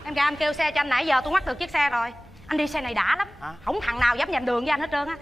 Em ra anh kêu xe cho anh nãy giờ tôi ngoắt được chiếc xe rồi. Anh đi xe này đã lắm. Hả? không thằng nào dám giành đường với anh hết trơn á.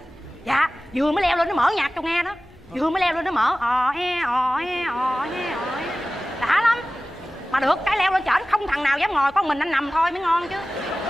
Dạ vừa mới leo lên nó mở nhạc cho nghe đó. Vừa mới leo lên nó mở. Ò e ò e ò e ò e đã lắm mà được cái leo lên trển không thằng nào dám ngồi có mình anh nằm thôi mới ngon chứ.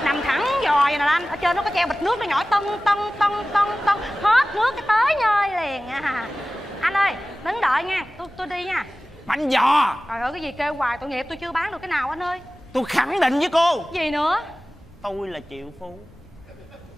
Nằm thẳng dòi nè anh ở trên nó có treo bịch nước nó nhỏ tân tân tân tân tân hết nước cái tới nhơi liền à. Anh ơi đứng đợi nha tôi tôi đi nha. Bánh giò. Trời ơi cái gì kêu hoài tội nghiệp tôi chưa bán được cái nào anh ơi. Tôi khẳng định với cô. Gì nữa? Tôi là triệu phú.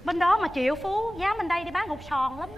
Bên đó mà triệu phú giá bên đây đi bán hột sòn lắm.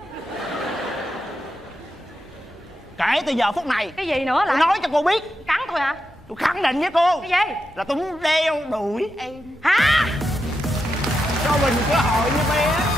Kể từ giờ phút này. Cái gì nữa lại nói cho cô biết. Cắn tôi hả tôi khẳng định với cô. Cái gì? Là tôi muốn đeo đuổi. Em. Hả? Cho mình cơ hội như bé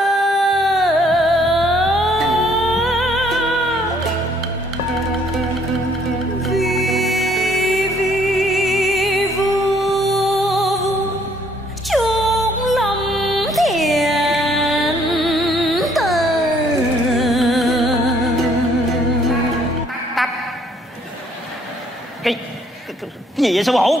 vậy sư phụ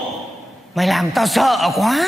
Mày làm tao sợ quá.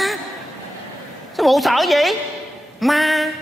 Sư phụ sợ gì Ma.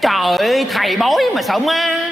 Trời ơi thầy bói mà sợ ma.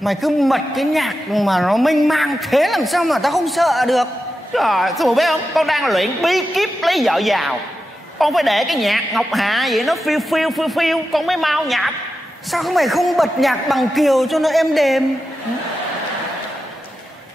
Mày cứ mật cái nhạc mà nó mênh mang thế làm sao mà tao không sợ được? Trời sư phụ biết không? Con đang luyện bí kíp lấy vợ giàu. Con phải để cái nhạc ngọc hạ vậy nó phiêu phiêu phiêu phiêu con mới mau nhập. Sao không mày không bật nhạc bằng kiều cho nó êm đềm?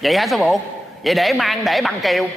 Vậy hả sư phụ vậy để mang để bằng kiều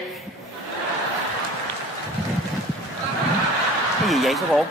cái gì vậy sư phụ?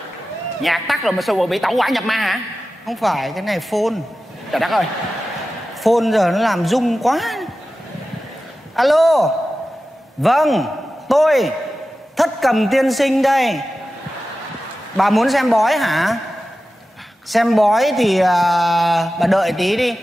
Nhạc tắt rồi mà sư phụ bị tẩu hỏa nhập ma hả? Không phải cái này phone. Trời đất ơi. Phone giờ nó làm rung quá. Alo? Vâng Tôi Thất cầm tiên sinh đây. Bà muốn xem bói hả? Xem bói thì à, bà đợi tí đi.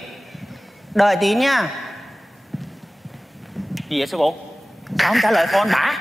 Đợi tí nha gì vậy sư phụ? Sao không trả lời con bả?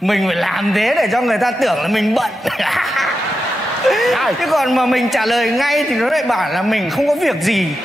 Mình phải làm thế để cho người ta tưởng là mình bận. Chứ còn mà mình trả lời ngay thì nó lại bảo là mình không có việc gì.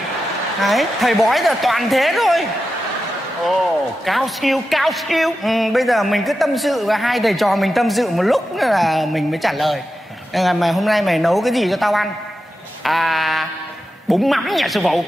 Đấy, thầy bói giờ toàn thế thôi. Ồ cao siêu cao siêu. Ừ, Bây giờ mình cứ tâm sự và hai thầy trò mình tâm sự một lúc nữa là mình mới trả lời. Là mày hôm nay mày nấu cái gì cho tao ăn? À bún mắm nha sư phụ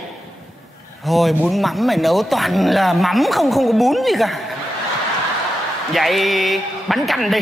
Thôi bún mắm mày nấu toàn là mắm không không có bún gì cả. Vậy bánh canh đi.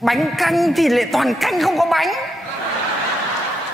Bánh canh thì lại toàn canh không có bánh.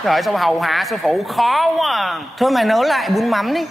Trời sao hầu hạ sư phụ khó quá à. thôi mày nấu lại bún mắm đi.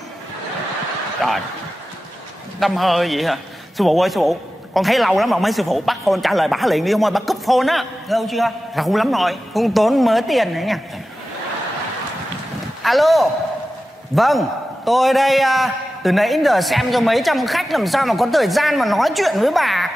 Trời Đâm hơi vậy hả? Sư phụ ơi sư phụ Con thấy lâu lắm mà mấy sư phụ bắt phone trả lời bả liền đi không ơi bả cúp phone á. Lâu chưa? Lâu lắm rồi. Không tốn mớ tiền đấy nhỉ. Alo vâng tôi đây à, từ nãy đến giờ xem cho mấy trăm khách làm sao mà có thời gian mà nói chuyện với bà.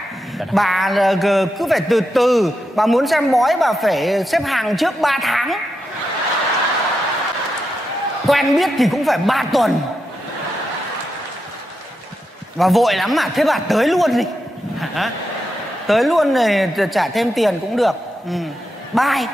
Bà là cứ phải từ từ bà muốn xem bói bà phải xếp hàng trước 3 tháng. Quen biết thì cũng phải 3 tuần. Và vội lắm mà thế bà tới luôn đi. Hả? Tới luôn này trả thêm tiền cũng được. Ừ. bye.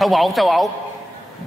Sư phụ sư phụ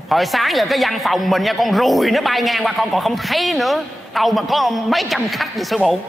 Hồi sáng giờ cái văn phòng mình nha con ruồi nó bay ngang qua con còn không thấy nữa. Đâu mà có mấy trăm khách gì sư phụ.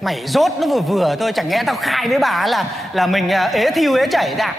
Mày rốt nó vừa vừa thôi chẳng nghe tao khai với bà là là mình à, ế thiêu ế chảy ra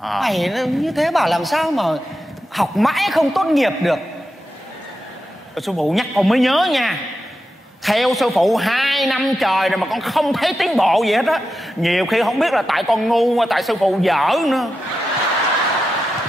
à. mày như thế bảo làm sao mà học mãi không tốt nghiệp được. Sư phụ nhắc con mới nhớ nha. Theo sư phụ hai năm trời rồi mà con không thấy tiến bộ gì hết á. Nhiều khi không biết là tại con ngu hay tại sư phụ dở nữa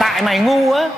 tại mày ngu á.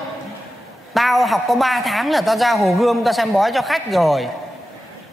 Tao học có 3 tháng là tao ra hồ gươm tao xem bói cho khách rồi.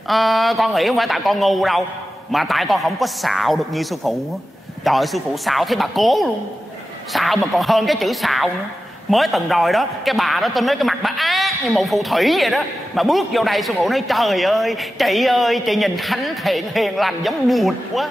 À, Con nghĩ không phải tại con ngu đâu Mà tại con không có xạo được như sư phụ á. Trời sư phụ xạo thấy bà cố luôn. Xạo mà còn hơn cái chữ xạo nữa? Mới từng rồi đó Cái bà đó tôi nói cái mặt bà ác như một phù thủy vậy đó. Mà bước vô đây sư phụ nói Trời ơi chị ơi chị nhìn thánh thiện hiền lành giống buồn quá.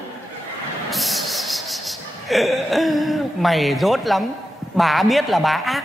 Mày rốt lắm bà biết là bà ác.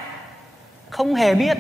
Không hề biết.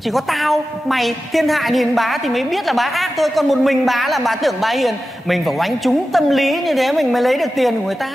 Chỉ có tao. Mày thiên hạ nhìn bá thì mới biết là bá ác thôi. Còn một mình bá là bá tưởng bá hiền. Mình phải oánh trúng tâm lý như thế mình mới lấy được tiền của người ta.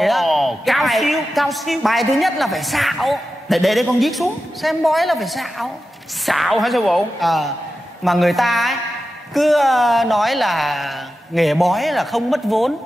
Thế á? cao Bài- siêu, cao siêu. bài thứ nhất là phải xạo. Để để để con viết xuống. Xem bói là phải xạo. Xạo hả sư phụ Ờ, mà người ta ấy cứ ờ, nói là nghề bói là không mất vốn.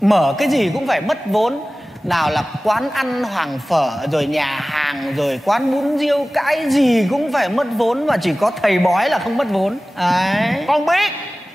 Mở cái gì cũng phải mất vốn nào là quán ăn hoàng phở rồi nhà hàng rồi quán bún riêu cái gì cũng phải mất vốn và chỉ có thầy bói là không mất vốn. Đấy. Con biết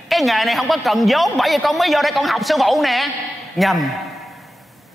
Cái nghề này không có cần vốn Bởi vì con mới vô đây con học sư phụ nè. Nhầm.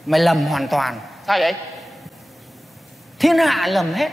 Mày lầm hoàn toàn. Sao vậy? Thiên hạ lầm hết.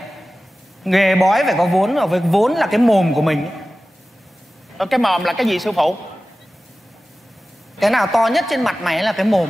Nghề bói phải có vốn rồi vốn là cái mồm của mình. Ấy. Ờ, Cái mồm là cái gì sư phụ? Cái nào to nhất trên mặt mày là cái mồm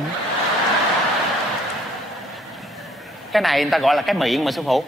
Cái này người ta gọi là cái miệng mà sư phụ.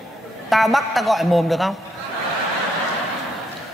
Tao bắt tao gọi mồm được không?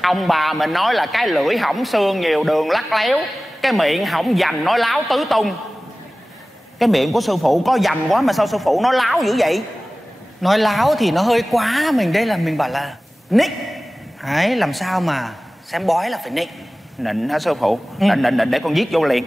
Ông bà mình nói là cái lưỡi hỏng xương nhiều đường lắc léo Cái miệng hỏng dành nói láo tứ tung. Cái miệng của sư phụ có dành quá mà sao sư phụ nói láo dữ vậy? Nói láo thì nó hơi quá mình đây là mình bảo là nịnh đấy làm sao mà xem bói là phải nịnh Nịnh hả sư phụ? Ừ. Nịnh nịnh nịnh để con viết vô liền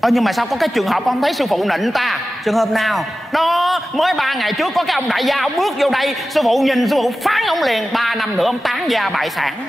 Ơ nhưng mà sao có cái trường hợp không thấy sư phụ nịnh ta? Trường hợp nào? Đó mới ba ngày trước có cái ông đại gia ông bước vô đây Sư phụ nhìn sư phụ phán ông liền ba năm nữa ông tán gia bại sản.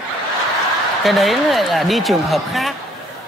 Cái đấy là đi trường hợp khác.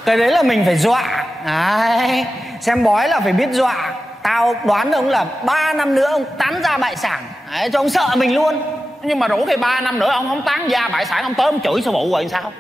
Cái đấy là mình phải dọa. Đấy xem bói là phải biết dọa. Tao đoán ông là ba năm nữa ông tán ra bại sản. Đấy cho ông sợ mình luôn. Nhưng mà rủ khi ba năm nữa ông không tán gia bại sản Ông tới ông chửi sư phụ rồi sao?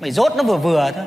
Mày rốt nó vừa vừa thôi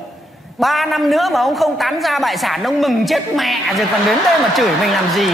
ba năm nữa mà ông không tán ra bại sản ông mừng chết mẹ rồi còn đến đây mà chửi mình làm gì?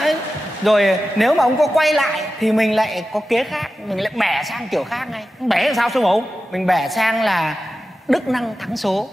Đấy. rồi nếu mà ông có quay lại thì mình lại có kế khác mình lại bẻ sang kiểu khác ngay. Bẻ làm sao sư phụ mình bẻ sang là đức năng thắng số.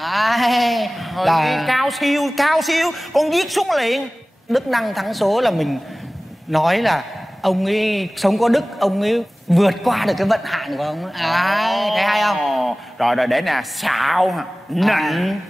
Đấy, là Cao siêu cao siêu Con viết xuống liền. Đức năng thắng số là mình nói là ông ấy sống có đức ông ấy vượt qua được cái vận hạn của ông. Đấy, thấy hay không? Ồ, Rồi rồi để nè Xạo Nịnh.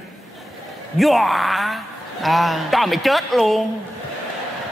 Dọa. À. Cho mày chết luôn.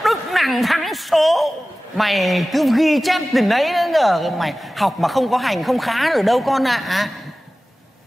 Đức năng thắng số. Mày cứ ghi chép từ nãy đến giờ mày học mà không có hành không khá rồi đâu con ạ.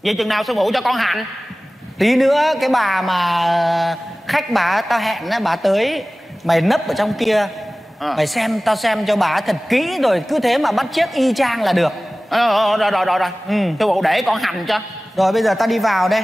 Vậy chừng nào sư phụ cho con hành tí nữa cái bà mà khách bà tao hẹn bà tới mày nấp ở trong kia À. mày xem tao xem cho bà thật kỹ rồi cứ thế mà bắt chiếc y chang là được. Ờ, ờ, Rồi rồi rồi rồi. Ừ. Sư phụ để con hành cho. Rồi bây giờ tao đi vào đây.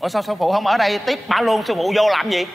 Ủa sao sư phụ không ở đây tiếp bà luôn? Sư phụ vô làm gì?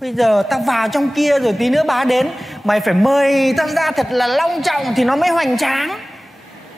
Bây giờ tao vào trong kia rồi tí nữa bà đến. Mày phải mời tao ra thật là long trọng thì nó mới hoành tráng.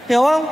Hiểu không?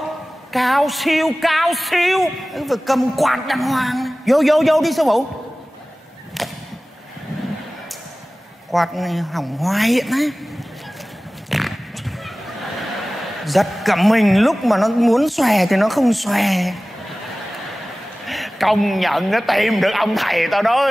Cao siêu cao siêu. Phải cầm quạt đàng hoàng. Vô vô vô đi sư phụ Quạt này hỏng hoài hiện á Giật cả mình, lúc mà nó muốn xòe thì nó không xòe. Công nhận nó tìm được ông thầy tao đó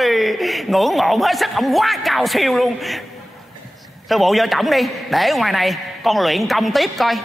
ngưỡng mộ hết sức ông quá cao siêu luôn. Sư bộ vô trọng đi, để ngoài này, con luyện công tiếp coi.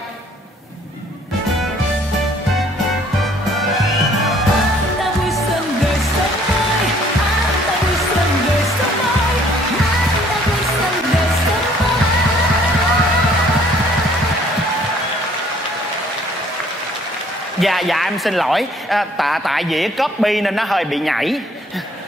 Dạ dạ em xin lỗi. À, tại tại vì copy nên nó hơi bị nhảy.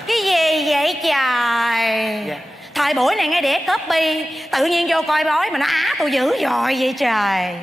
Cái gì vậy trời? Dạ. thời buổi này nghe đĩa copy tự nhiên vô coi bói mà nó á tôi dữ dội vậy trời.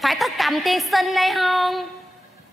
Phải tất cầm tiên sinh đây không?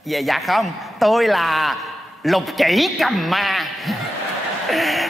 Dạ dạ không. Tôi là lục chỉ cầm ma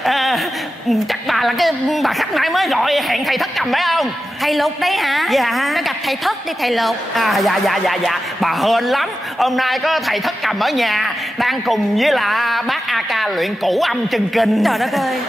à, chắc bà là cái bà khách nãy mới gọi hẹn thầy thất cầm phải không? Thầy lục đấy hả? Dạ. nó gặp thầy thất đi thầy lục. À dạ dạ dạ dạ. Bà hên lắm. Hôm nay có thầy thất cầm ở nhà Đang cùng với là bác A ca luyện củ âm chân kinh. Trời đất ơi.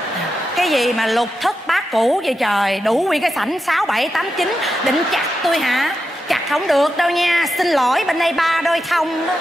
Cái gì mà lục thất bát cũ vậy trời? Đủ nguyên cái sảnh sáu bảy tám chín. Định chặt tôi hả? Chặt không được đâu nha. Xin lỗi bên đây ba đôi thông đó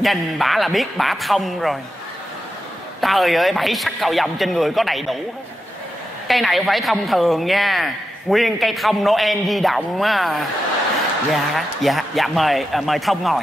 Nhìn bả là biết bả thông rồi. Trời ơi bảy sắc cầu vồng trên người có đầy đủ hết. Cây này không phải thông thường nha. Nguyên cây thông Noel di động á. Dạ dạ dạ mời à, mời thông ngồi.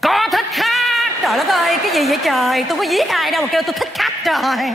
Có thích khách trời đất ơi cái gì vậy trời? Tôi có giết ai đâu mà kêu tôi thích khách trời.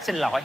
Xin lỗi.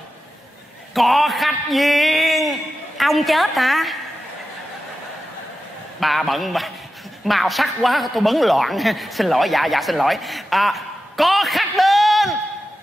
Có khách viên ông chết hả bà bận bà, màu sắc quá tôi bấn loạn. Xin lỗi dạ dạ xin lỗi. À, có khách đến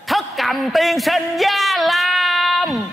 thất cầm tiên sinh gia làm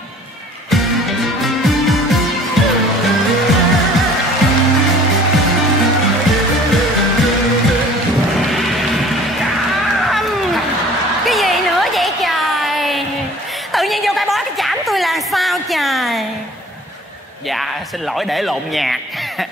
xin lỗi để lộn nhạc.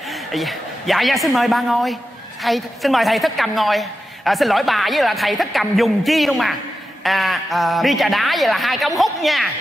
Dạ, dạ xin mời bà ngồi. Thầy xin mời thầy thất cầm ngồi. À, xin lỗi bà với là thầy thất cầm dùng chi không mà. À, À, đi trà đá vậy là hai cái ống hút nha.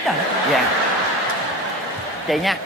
Dạ. Chị nha.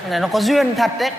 Cái này nó có duyên thật đấy.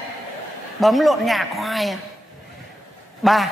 Bấm lộn nhạc hoài à? Bà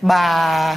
Bà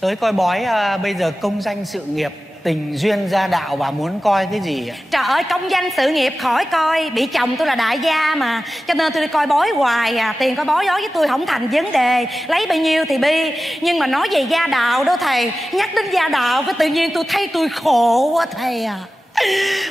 Tới coi bói à, bây giờ công danh sự nghiệp Tình duyên gia đạo bà muốn coi cái gì ạ? Trời ơi công danh sự nghiệp khỏi coi. Bị chồng tôi là đại gia mà. Cho nên tôi đi coi bói hoài à. Tiền coi bói đó với tôi không thành vấn đề. Lấy bao nhiêu thì bi. Nhưng mà nói về gia đạo đó thầy. Nhắc đến gia đạo cái tự nhiên tôi thấy tôi khổ quá thầy à.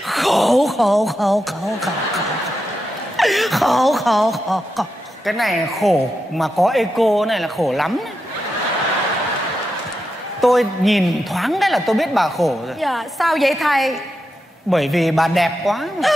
Khổ khổ khổ khổ khổ khổ Khổ khổ khổ khổ. Cái này khổ mà có eco này là khổ lắm. Tôi nhìn thoáng cái là tôi biết bà khổ rồi. Dạ sao vậy thầy? Bởi vì bà đẹp quá. Mà.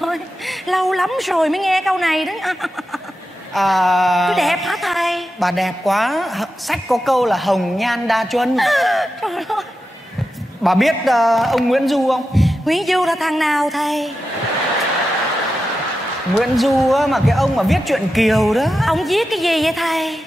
Ôi, Lâu lắm rồi mới nghe câu này đó. À, Tôi đẹp hả thầy? Bà đẹp quá. Sách có câu là hồng nhan đa chuân. Trời ơi. Bà biết ờ, ông Nguyễn Du không? Nguyễn Du là thằng nào thầy? Nguyễn Du á, mà cái ông mà viết truyện Kiều đó. Ông viết cái gì vậy thầy?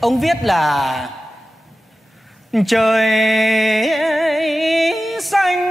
Ông viết là Trời xanh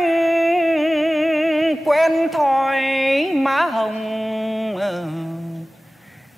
quen thoi má hồng ờ,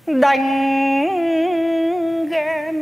Đành ghen.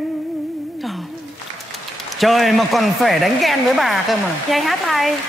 Trời mà còn phải đánh ghen với bà cơ mà. Vậy hả thầy.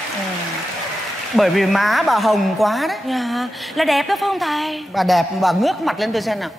Bởi vì má bà hồng quá đấy. Dạ Là đẹp đó phải không thầy? Bà đẹp bà ngước mặt lên tôi xem nào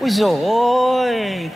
Ui dồi ôi.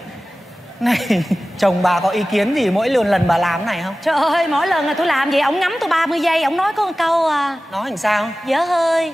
Này chồng bà có ý kiến gì mỗi lần lần bà làm này không? Trời ơi mỗi lần là tôi làm vậy Ông ngắm tôi 30 giây Ông nói có một câu à. Nói làm sao? Dở hơi.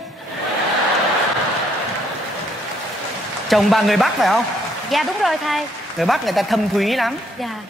Chồng bà người Bắc phải không? Dạ đúng rồi thầy. Người Bắc người ta thâm thúy lắm. Dạ.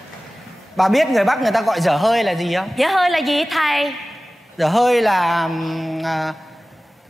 Bà biết người Bắc người ta gọi dở hơi là gì không? Dở hơi là gì thầy? Dở hơi là à,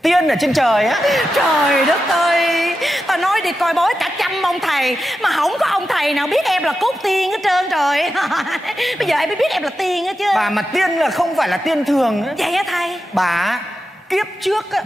tiên ở trên trời á. Trời đất ơi. Tao nói đi coi bói cả trăm ông thầy Mà không có ông thầy nào biết em là cốt tiên hết trơn trời. Bây giờ em mới biết em là tiên hết chứ. Bà mà tiên là không phải là tiên thường á. Vậy hả thầy? Bà kiếp trước á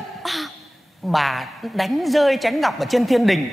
bà đánh rơi chén ngọc ở trên thiên đình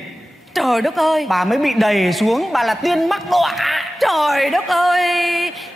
Trời đất ơi. Bà mới bị đầy xuống bà là tiên mắc đọa Trời đất ơi.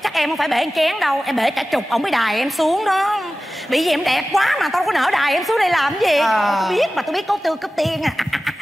Chắc em không phải bể em chén đâu Em bể cả chục ổng mới đài em xuống đó. Bị gì em đẹp quá mà tao có nỡ đài em xuống đây làm gì? À. Tôi biết mà tôi biết cốt tư cấp tiên à.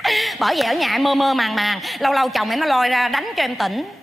Bởi vậy ở nhà em mơ mơ màng màng Lâu lâu chồng em nó lôi ra đánh cho em tỉnh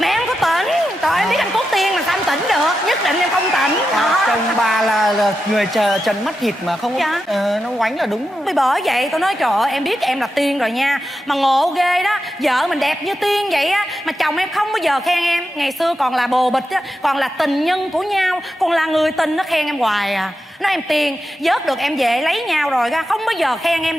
Mẹ em có tỉnh. Trời em biết anh cốt tiên mà sao em tỉnh được? Nhất định em không tỉnh. Đó. chồng bà là, là người trờ, trần mắt thịt mà không Dạ. ờ, nó oánh là đúng Bởi bởi vậy tôi nói trời ơi em biết em là tiên rồi nha. Mà ngộ ghê đó Vợ mình đẹp như tiên vậy á Mà chồng em không bao giờ khen em. Ngày xưa còn là bồ bịch á Còn là tình nhân của nhau Còn là người tình nó khen em hoài à. Nói em tiên Vớt được em về lấy nhau rồi ra Không bao giờ khen em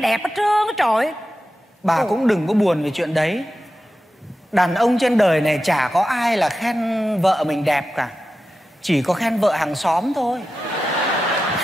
đẹp hết trơn á trời. Bà cũng đừng có buồn về chuyện đấy đàn ông trên đời này chả có ai là khen vợ mình đẹp cả. Chỉ có khen vợ hàng xóm thôi.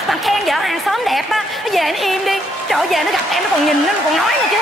Mà khen vợ hàng xóm đẹp á Nó về nó im đi. Trời về nó gặp em nó còn nhìn nó còn nói nữa chứ.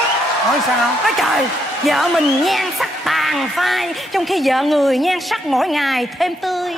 Nói sao? Nói trời Vợ mình nhan sắc tàn phai Trong khi vợ người nhan sắc mỗi ngày thêm tươi.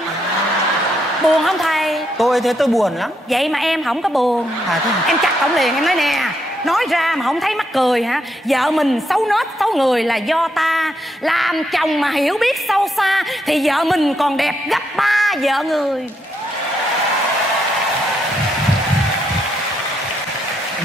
Buồn không thầy? Tôi thế tôi buồn lắm. Vậy mà em không có buồn. À, thế hả? Em chặt ổng liền em nói nè Nói ra mà không thấy mắc cười hả? Vợ mình xấu nết, xấu người là do ta. Làm chồng mà hiểu biết sâu xa Thì vợ mình còn đẹp gấp ba vợ người.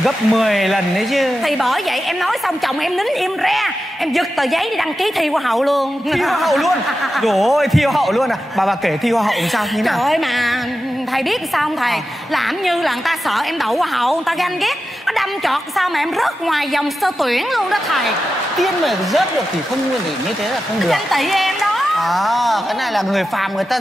Gấp 10 lần đấy chứ. Thì bởi vậy em nói xong chồng em nín im re Em giật tờ giấy đi đăng ký thi hoa hậu luôn. Thi hoa hậu luôn? Rồi ôi thi hoa hậu luôn à? Bà bà kể thi hoa hậu làm sao như Trời nào? Ơi mà thầy biết sao không thầy? Làm như là người ta sợ em đậu hoa hậu Người ta ganh ghét. Nó đâm chọt sao mà em rớt ngoài vòng sơ tuyển luôn đó thầy. Tiên mà rớt được thì không thì như thế là không được. Ganh tị em đó. À cái này là người phàm người ta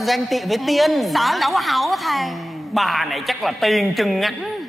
danh tị với tiên. Sợ đậu hoa hậu thầy. Bà này chắc là tiền chân ngắn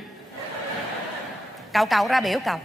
Cậu cậu ra biểu cậu.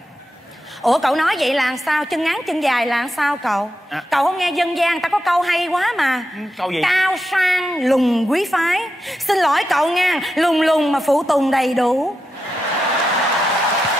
Ủa cậu nói vậy là sao? Chân ngắn chân dài là sao cậu? À. Cậu không nghe dân gian ta có câu hay quá mà. Câu gì? Cao sang lùng quý phái. Xin lỗi cậu nha Lùng lùng mà phụ tùng đầy đủ.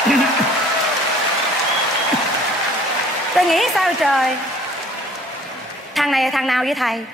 Tôi nghĩ sao trời? Thằng này là thằng nào vậy thầy?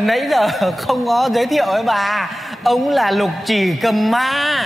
Nãy giờ không có giới thiệu với bà. Ông là lục chỉ cầm ma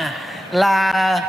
là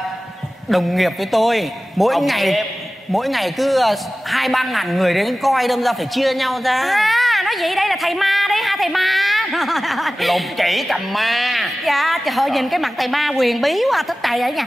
đồng nghiệp với tôi mỗi Đồng ngày nghiệp. mỗi ngày cứ ờ, hai ba ngàn người đến coi đâm ra phải chia nhau ra. À nói vậy đây là thầy ma đấy ha thầy ma. Lục chỉ cầm ma. Dạ trời ơi nhìn cái mặt thầy ma quyền bí quá Thích thầy ở nhà.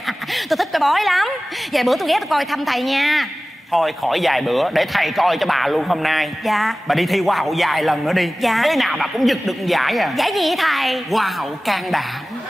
Tôi thích coi bói lắm. Vài bữa tôi ghé tôi coi thăm thầy nha. Thôi khỏi vài bữa Để thầy coi cho bà luôn hôm nay. Dạ. Bà đi thi hoa hậu vài lần nữa đi. Dạ. Thế nào bà cũng giật được giải à? Giải gì vậy thầy? Hoa hậu can đảm.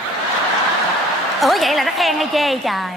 Ủa vậy là nó khen hay chê trời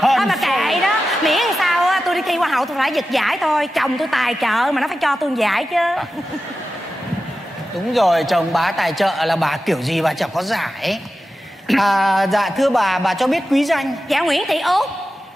Thôi mà kệ đó. Miễn sao tôi đi thi hoa hậu tôi phải giật giải thôi. Chồng tôi tài trợ mà nó phải cho tôi giải chứ. Đúng rồi chồng bà tài trợ là bà kiểu gì bà chẳng có giải. À, dạ thưa bà bà cho biết quý danh. Dạ Nguyễn Thị Út.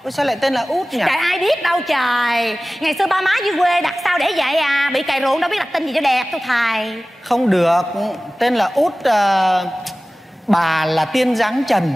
Ôi, sao lại tên là út nhỉ? Trời ai biết đâu trời. Ngày xưa ba má dưới quê đặt sao để vậy à? Bị cày ruộng đâu biết đặt tên gì cho đẹp tôi thầy. Không được. Tên là út à, bà là tiên giáng trần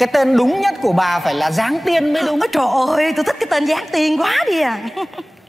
cái tên đúng nhất của bà phải là giáng tiên mới đúng. Ôi trời ơi tôi thích cái tên Giáng Tiên quá đi à.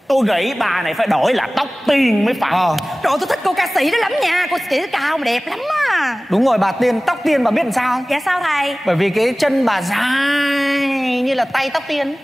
Tôi nghĩ bà này phải đổi là tóc tiên mới phải. Ờ. Trời ơi, tôi thích cô ca sĩ đó lắm nha. Cô ca sĩ cao mà đẹp lắm á. Đúng rồi bà tiên tóc tiên bà biết làm sao không? Dạ sao thầy? Bởi vì cái chân bà dài như là tay tóc tiên.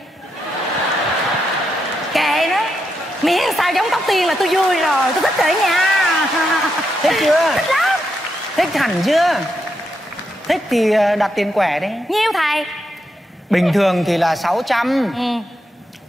Kệ nó. Miễn sao giống tóc tiên là tôi vui rồi. Tôi thích rồi nha. Thích chưa? Thích lắm. Thích hẳn chưa thích thì ờ, đặt tiền quẻ đi Nhiêu thầy? Bình thường thì là 600 Ừ.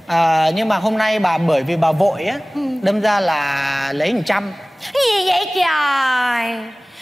À, nhưng mà hôm nay bà bởi vì bà vội á đâm ra là lấy 100 Cái gì vậy trời?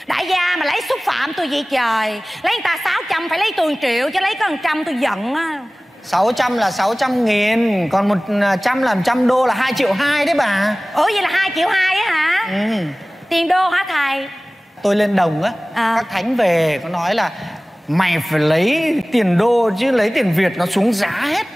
Đại gia mà lấy xúc phạm tôi vậy trời. Lấy người ta 600 phải lấy tôi 1 triệu Chứ lấy có 100 tôi giận á. 600 là 600 nghìn Còn 100 là 100 đô là 2 triệu 2 đấy bà. Ủa vậy là 2 triệu 2 á hả? Ừ. Tiền đô hả thầy Tôi lên đồng á À. Các thánh về có nói là Mày phải lấy tiền đô chứ lấy tiền Việt nó xuống giá hết.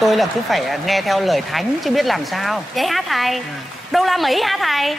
Tôi là cứ phải nghe theo lời thánh chứ biết làm sao. Vậy hả thầy? Đô la Mỹ hả thầy?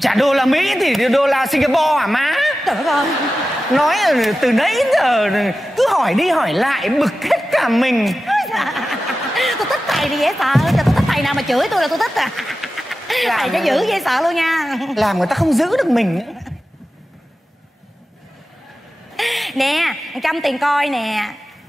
Trả đô la Mỹ thì đô la Singapore hả má? Trời đất ơi. Nói là từ nãy giờ cứ hỏi đi hỏi lại bực hết cả mình. Tôi thích thầy thì dễ sợ Trời, tôi thích thầy nào mà chửi tôi là tôi thích à. Làm thầy cho gì? dữ dễ sợ luôn nha. Làm người ta không giữ được mình. nè trăm tiền coi nè.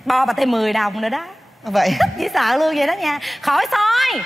Bo bà thêm 10 đồng nữa đó. Vậy dễ sợ luôn vậy đó nha. Khỏi soi.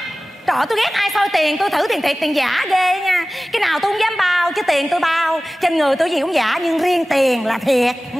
Trời tôi ghét ai soi tiền Tôi thử tiền thiệt tiền giả ghê nha. Cái nào tôi không dám bao Chứ tiền tôi bao. Trên người tôi gì cũng giả Nhưng riêng tiền là thiệt.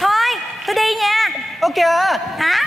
Thôi tôi đi nha. Kìa. Hả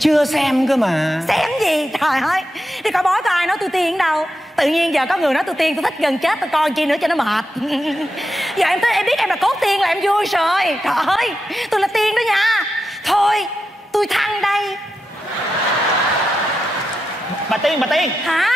Chưa xem cơ mà. Xem gì? Trời ơi. Đi coi bói có ai nói tôi tiên đâu? Tự nhiên giờ có người nói tôi tiên Tôi thích gần chết tôi coi chi nữa cho nó mệt. Giờ em tới em biết em là cốt tiên là em vui rồi. Trời ơi tôi là tiên đó nha. Thôi tôi thăng đây. Bà tiên bà tiên. Hả?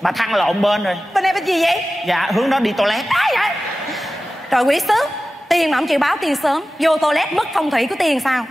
Bà thăng lộn bên rồi. Bên này bên gì vậy? Dạ hướng đó đi toilet. Đấy vậy Trời quỷ sứ Tiên mà không chịu báo tiên sớm Vô toilet mất phong thủy của tiên sao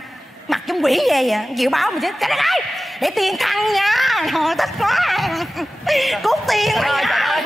Mặt giống quỷ ghê vậy? Chịu báo mà chứ. Trời đất ơi Để tiên thăng nha. Trời thích quá. Cốt tiên Trời ơi, trời ơi.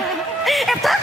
Em thích.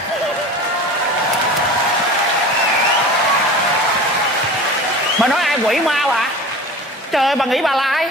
Bà nói ai quỷ mau à trời ơi, bà nghĩ bà là ai?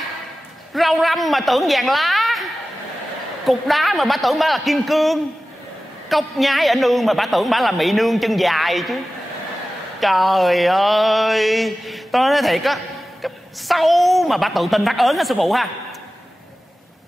Rau răm mà tưởng vàng lá. Cục đá mà bà tưởng bà là kim cương. Cốc nhái ở nương mà bà tưởng bà là mỹ nương chân dài chứ. Trời ơi. Tôi nói thiệt á sâu mà bà tự tin phát ớn á sư phụ ha.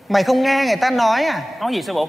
Mày không nghe người ta nói à? Nói gì sư phụ?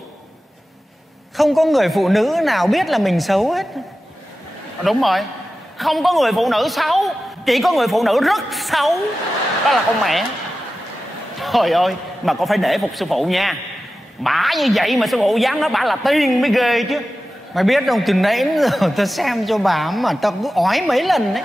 Không có người phụ nữ nào biết là mình xấu hết. Đúng rồi. Không có người phụ nữ xấu chỉ có người phụ nữ rất xấu. Đó là con mẹ. Trời ơi mà con phải để phục sư phụ nha. Bả như vậy mà sư phụ dám nói bả là tiên mới ghê chứ. Mày biết không từ nãy giờ tao xem cho bà mà tao cứ ói mấy lần đấy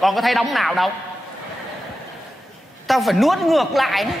con có thấy đống nào đâu. Tao phải nuốt ngược lại đấy.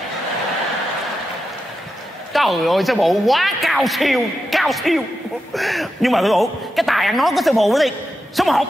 trời ơi sư phụ quá cao siêu cao siêu. Nhưng mà sư phụ cái tài ăn nói của sư phụ thì số một.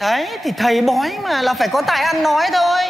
Đấy thì thầy bói mà là phải có tài ăn nói thôi.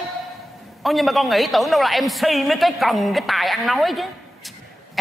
Ôi nhưng mà con nghĩ tưởng đâu là MC mới cái cần cái tài ăn nói chứ.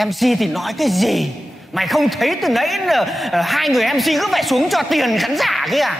MC thì nói cái gì? Mày không thấy từ nãy là ờ, hai người MC cứ phải xuống cho tiền khán giả kia à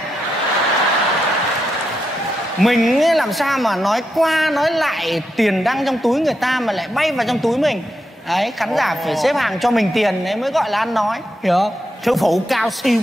Mình ấy làm sao mà nói qua nói lại tiền đang trong túi người ta mà lại bay vào trong túi mình? Đấy khán giả phải xếp hàng cho mình tiền đấy mới gọi là ăn nói. Hiểu không? sư phụ cao siêu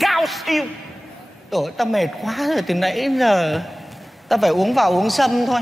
cao siêu. Ôi tao mệt quá rồi từ nãy giờ. Tao phải uống vào uống sâm thôi.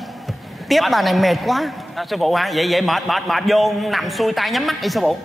Tiếp bà này mệt quá. À, sư phụ hả? Vậy vậy mệt mệt mệt vô nằm xuôi tay nhắm mắt đi sư phụ.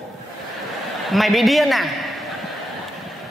Mày bị điên à?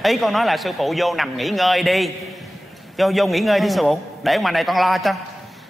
Ý con nói là sư phụ vô nằm nghỉ ngơi đi vô vô nghỉ ngơi đi sư phụ. Để ngoài này con lo cho.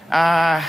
À,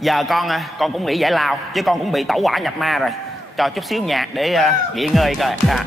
giờ con à, con cũng nghỉ giải lao chứ con cũng bị tẩu hỏa nhập ma rồi. Cho chút xíu nhạc để à, nghỉ ngơi coi. À.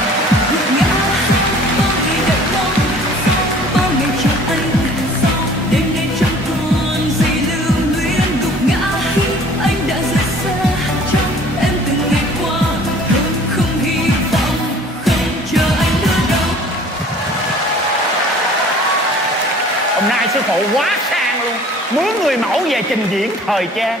phụ quá sang luôn. Mướn người mẫu về trình diễn thời trang.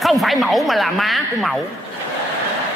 Không phải mẫu mà là má của mẫu.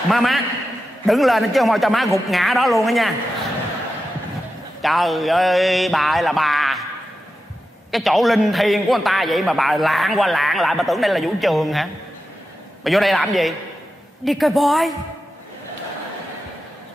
Má má đứng lên chứ không thôi cho má gục ngã đó luôn á nha. Trời ơi bà ơi là bà. Cái chỗ linh thiêng của người ta vậy mà bà lạng qua lạng lại bà tưởng đây là vũ trường hả? Bà vô đây làm gì? Đi coi bói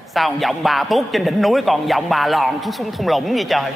sao giọng bà tuốt trên đỉnh núi còn giọng bà lòn xuống xuống thung lũng vậy trời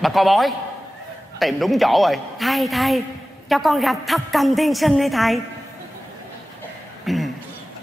bà coi bói. Tìm đúng chỗ rồi. Thầy thầy Cho con gặp thất cầm tiên sinh đi thầy.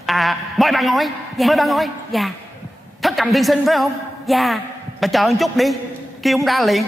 À mời bà ngồi. Mời bà ngồi. Dạ. Thất cầm tiên sinh phải không? Dạ. Bà chờ một chút đi. Kêu ông ra liền.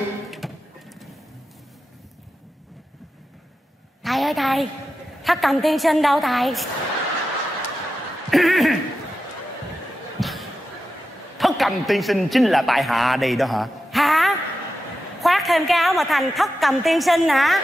Thầy ơi thầy. Thất cầm tiên sinh đâu thầy? Thất cầm tiên sinh chính là tại hạ đi đó hả? Hả Khoác thêm cái áo mà thành thất cầm tiên sinh hả?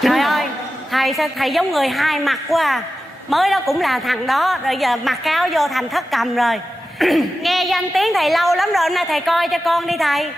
Chính Trời ơi Thầy sao thầy giống người hai mặt quá à. Mới đó cũng là thằng đó Rồi giờ mặc cái áo vô thành thất cầm rồi. Nghe danh tiếng thầy lâu lắm rồi hôm nay thầy coi cho con đi thầy.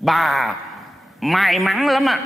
Bà may mắn lắm á.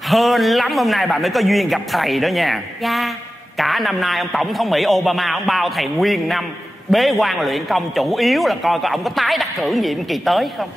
Hên lắm hôm nay bà mới có duyên gặp thầy đó nha. Dạ. Cả năm nay ông Tổng thống Mỹ Obama Ông bao thầy nguyên năm. Bế quan luyện công chủ yếu là coi coi ông có tái đắc cử nhiệm kỳ tới không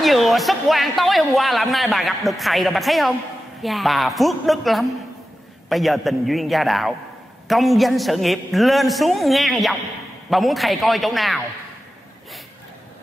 Vừa xuất quan tối hôm qua là hôm nay bà gặp được thầy rồi bà thấy không? Dạ. Bà phước đức lắm. Bây giờ tình duyên gia đạo Công danh sự nghiệp lên xuống ngang dọc. Bà muốn thầy coi chỗ nào?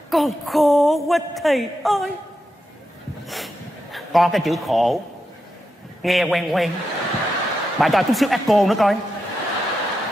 Con khổ quá thầy ơi. Có cái chữ khổ. Nghe quen quen. Bà cho chút xíu echo nữa coi.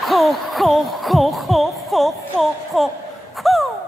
Khổ khổ khổ khổ khổ khổ khổ khổ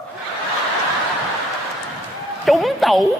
Trúng tủ.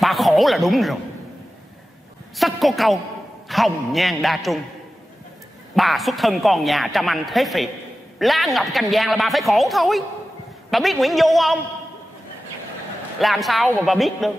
Bà khổ là đúng rồi. Sách có câu, Hồng nhan đa trung. Bà xuất thân con nhà trăm anh thế phiệt Lá ngọc cành vàng là bà phải khổ thôi. Bà biết Nguyễn Du không? Làm sao mà bà biết được?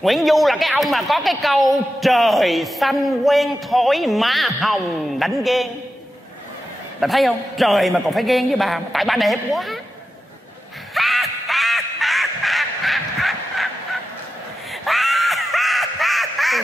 Nguyễn Du là cái ông mà có cái câu, Trời xanh quen thổi má hồng đánh ghen. Bà thấy không? Trời mà còn phải ghen với bà, Tại bà đẹp quá.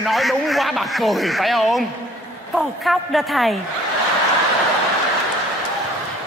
Nói đúng quá bà cười phải không? Con khóc đó thầy.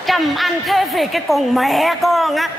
Trầm anh thế vì cái con mẹ con á.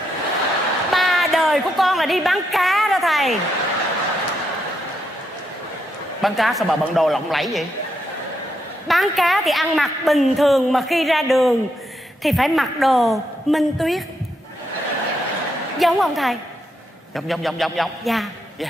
Ba đời của con là đi bán cá đó thầy. Bán cá sao bà bận đồ lộng lẫy vậy? Bán cá thì ăn mặc bình thường Mà khi ra đường Thì phải mặc đồ minh tuyết. Giống không thầy? Giống giống giống giống giống. Dạ. Dạ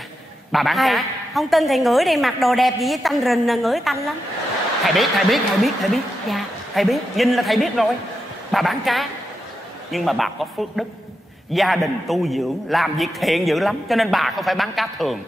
Bà bán Thầy cá. không tin thì ngửi đi mặc đồ đẹp gì với tanh rình là ngửi tanh lắm. Thầy biết thầy biết thầy biết thầy biết. Dạ. Thầy biết nhìn là thầy biết rồi. Bà bán cá. Nhưng mà bà có phước đức. Gia đình tu dưỡng Làm việc thiện dữ lắm Cho nên bà không phải bán cá thường.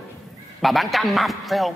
Bà bán cá mập phải không?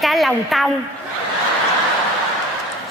Cá lòng tông.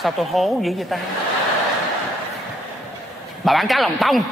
Sao tôi hố dữ vậy ta? Bà bán cá lòng tông.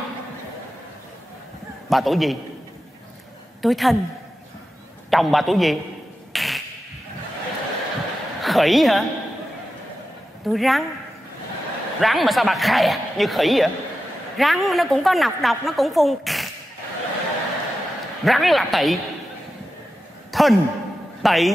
Bà tuổi gì? Tuổi thìn Chồng bà tuổi gì? Khỉ hả? Tuổi rắn. Rắn mà sao bà khè như khỉ vậy? Rắn nó cũng có nọc độc Nó cũng phun. Rắn là tỵ Thìn Tỵ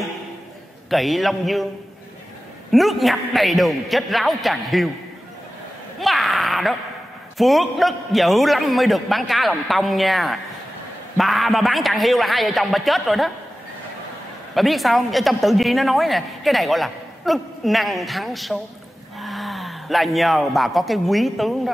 Kỵ Long Dương. Nước ngập đầy đường chết ráo tràn hiu. Bà đó Phước đức dữ lắm mới được bán cá lòng tông nha. Bà mà bán tràn hiu là hai vợ chồng bà chết rồi đó Bà biết sao không? Trong tự duy nó nói nè Cái này gọi là đức năng thắng số. Là nhờ bà có cái quý tướng đó.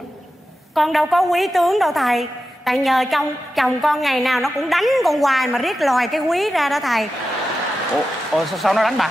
Con đâu có quý tướng đâu thầy. Tại nhờ trong chồng con ngày nào nó cũng đánh con hoài Mà riết lòi cái quý ra đó thầy. Ủa, ủa sao, sao nó đánh bà?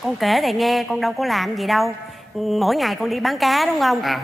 Con kể thầy nghe con đâu có làm gì đâu. Mỗi ngày con đi bán cá đúng không? À.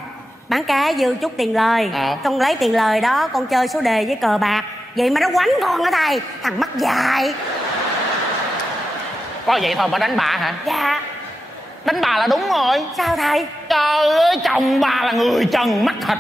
Bán cá dư chút tiền lời. À. Con lấy tiền lời đó con chơi số đề với cờ bạc. Vậy mà nó quánh con hả thầy. Thằng mắt dài Có vậy thôi bà đánh bà hả? Dạ. Đánh bà là đúng rồi. Sao thầy? Trời ơi chồng bà là người trần mắt thịt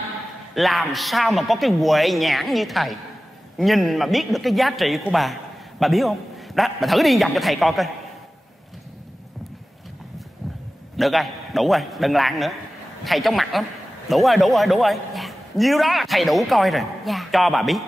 Làm sao mà có cái huệ nhãn như thầy? Nhìn mà biết được cái giá trị của bà. Bà biết không? Đó bà thử đi vòng cho thầy coi coi. Được rồi đủ rồi đừng lạng nữa. Thầy chóng mặt lắm. Đủ rồi đủ rồi đủ rồi. Dạ. Nhiêu đó là thầy đủ coi rồi. Dạ. Cho bà biết.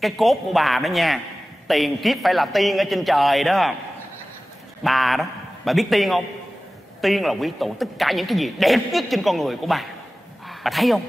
Cái cốt của bà đó nha Tiền kiếp phải là tiên ở trên trời đó Bà đó, Bà biết tiên không? Tiên là quy tụ tất cả những cái gì đẹp nhất trên con người của bà. Bà thấy không?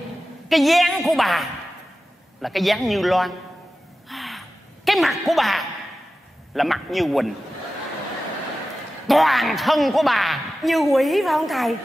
Cái dáng của bà Là cái dáng như loan. Cái mặt của bà Là mặt như quỳnh. Toàn thân của bà Như quỷ phải không thầy?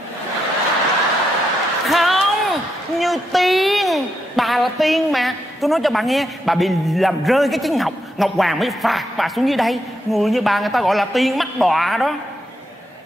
Không, Như tiên. Bà là tiên mà. Tôi nói cho bà nghe Bà bị làm rơi cái chén ngọc Ngọc Hoàng mới phạt bà xuống dưới đây. Người như bà người ta gọi là tiên mắt đọa đó.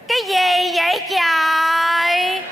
Cái gì vậy trời?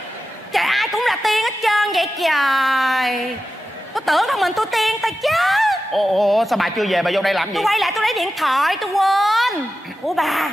Trời ai cũng là tiên hết trơn vậy trời. Tôi tưởng là mình tôi tiên ta chứ. Ồ, ồ sao bà chưa về? Bà vô đây làm gì? Tôi quay lại tôi lấy điện thoại tôi quên. Ủa bà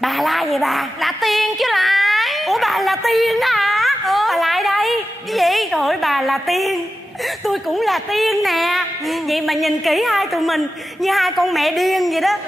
Bà la gì bà? Là tiên chứ lại. Ủa bà là tiên đó hả? Bà lại đây. Cái gì? Trời ơi bà là tiên Tôi cũng là tiên nè. Vậy mà nhìn kỹ hai tụi mình Như hai con mẹ điên vậy đó.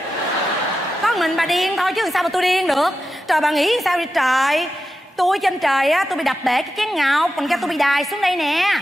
Có mình bà điên thôi chứ sao mà tôi điên được? Trời bà nghĩ sao đi trời? Tôi trên trời á tôi bị đập bể cái chén ngọc còn cho tôi bị đài xuống đây nè.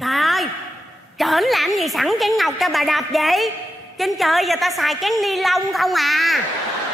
Trời ơi Trởn làm gì sẵn chén ngọc cho bà đập vậy Trên trời giờ ta xài chén ni lông không à?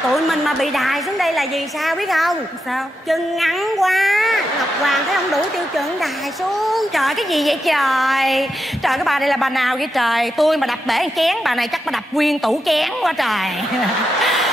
Tụi mình mà bị đài xuống đây là vì sao biết không? Sao? Chân ngắn quá Ngọc Hoàng thấy không đủ tiêu chuẩn đài xuống. Trời cái gì vậy trời? Trời cái bà đây là bà nào vậy trời? Tôi mà đập bể chén bà này chắc bà đập nguyên tủ chén quá trời.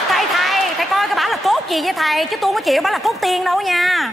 Thầy thầy thầy coi cái bà là cốt gì vậy thầy? Chứ tôi không có chịu bà là cốt tiên đâu nha.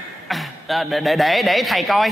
À, để, để để để thầy coi.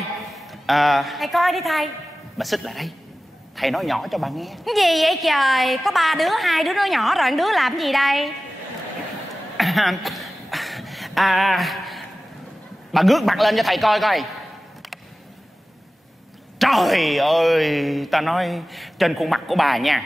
À, Thầy coi đi thầy. bà xích lại đây thầy nói nhỏ cho bà nghe. Cái gì vậy trời? Có ba đứa hai đứa nó nhỏ rồi đứa làm cái gì đây? À bà ngước mặt lên cho thầy coi coi. Trời ơi ta nói trên khuôn mặt của bà nha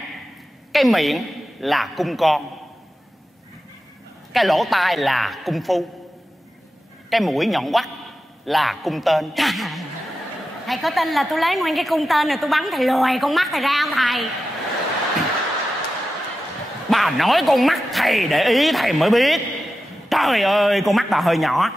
cái miệng là cung con cái lỗ tai là cung phu cái mũi nhọn quắt là cung tên Thầy có tin là tôi lấy nguyên cái cung tên rồi tôi bắn thầy lùi con mắt thầy ra không thầy? Bà nói con mắt thầy để ý thầy mới biết. Trời ơi con mắt bà hơi nhỏ.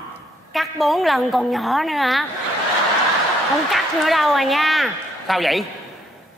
Cắt bốn lần còn nhỏ nữa hả? Không cắt nữa đâu à nha. Sao vậy?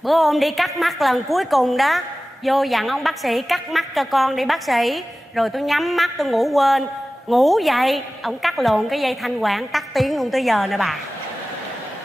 Bữa hôm đi cắt mắt lần cuối cùng đó Vô dặn ông bác sĩ cắt mắt cho con đi bác sĩ. Rồi tôi nhắm mắt tôi ngủ quên. Ngủ dậy Ông cắt lộn cái dây thanh quản tắt tiếng luôn tới giờ nè bà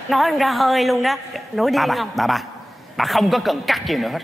Nói ra hơi luôn đó. Nổi điên bà bà không? bà bà bà không có cần cắt gì nữa hết.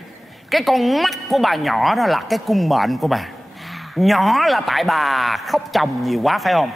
Cái con mắt của bà nhỏ đó là cái cung mệnh của bà. Nhỏ là tại bà khóc chồng nhiều quá phải không?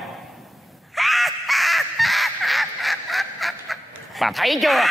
Bà thấy chưa?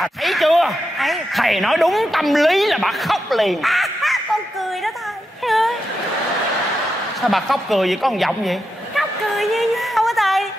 Bà thấy chưa? Thầy nói đúng tâm lý là bà khóc liền. Con cười đó thầy. Sao bà khóc cười vậy? Có một giọng vậy Khóc cười như nhau á thầy.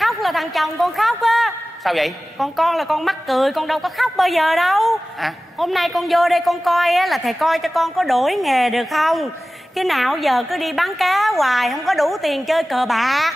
Khóc là thằng chồng con khóc á sao vậy? Còn con là con mắc cười Con đâu có khóc bao giờ đâu. À. Hôm nay con vô đây con coi á là thầy coi cho con có đổi nghề được không? Cái nào giờ cứ đi bán cá hoài Không có đủ tiền chơi cờ bạc.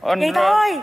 Ờ, Vậy thôi.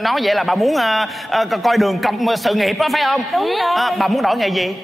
nói vậy là bà muốn ờ, ờ, coi đường công sự nghiệp đó phải không? Đúng rồi. Ờ, bà muốn đổi nghề gì?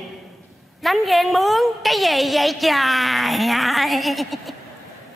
Đánh ghen mướn. Cái gì vậy trời? Ơi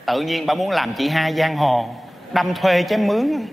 tự nhiên bà muốn làm chị hai giang hồ đâm thuê chém mướn.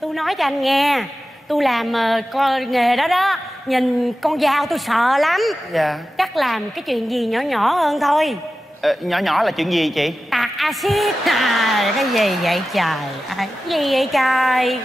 Tôi nói cho anh nghe Tôi làm ờ, coi nghề đó đó. Nhìn con dao tôi sợ lắm. Dạ. Chắc làm cái chuyện gì nhỏ nhỏ hơn thôi. Ờ, nhỏ nhỏ là chuyện gì chị? Tạt axit. À, cái gì vậy trời? Ai- Gì vậy trời?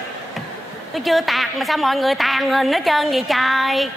Tôi chưa tạt mà sao mọi người tàn hình hết trơn vậy trời?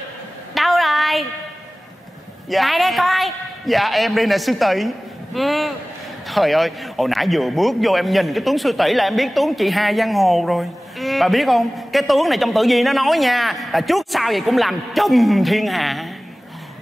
Đâu rồi? Lại đây coi. Dạ em đây nè sư tỷ. Ừ. trời ơi hồi nãy vừa bước vô em nhìn cái tướng sư tỷ là em biết tướng chị hai giang hồ rồi. Bà biết không? Cái tướng này trong tự gì nó nói nha là trước sau gì cũng làm trùm thiên hạ.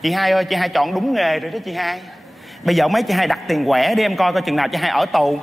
Chị hai ơi chị hai chọn đúng nghề rồi đó chị hai. Bây giờ mấy chị hai đặt tiền quẻ đi em coi coi chừng nào chị hai ở tù.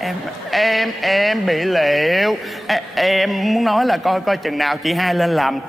Em em em bị liệu em, em muốn nói là coi coi chừng nào chị hai lên làm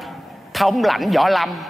thống lãnh võ lâm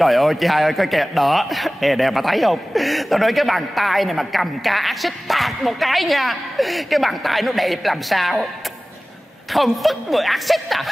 trời ơi chị hai ơi cái kìa đỡ nè nè bà thấy không? Tôi nói cái bàn tay này mà cầm ca ác xích tạt một cái nha. Cái bàn tay nó đẹp làm sao? Thơm phức mùi ác xích à?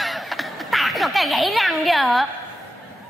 Tạt vào cái gãy răng giờ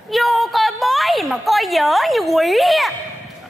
Vô coi bói gì mà coi dở như quỷ á.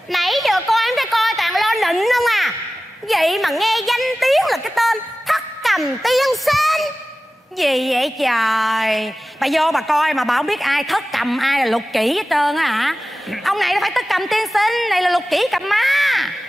Nãy giờ coi em thấy coi toàn lo nịnh không à. Vậy mà nghe danh tiếng là cái tên Thất cầm tiên sinh gì vậy trời? Bà vô bà coi mà bà không biết ai thất cầm ai là lục chỉ hết trơn á hả? Ông này nó phải thất cầm tiên sinh này là lục chỉ cầm ma.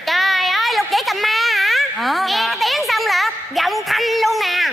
Trời ơi lục chỉ cầm ma hả? Ờ. Nghe cái tiếng xong là giọng thanh luôn nè.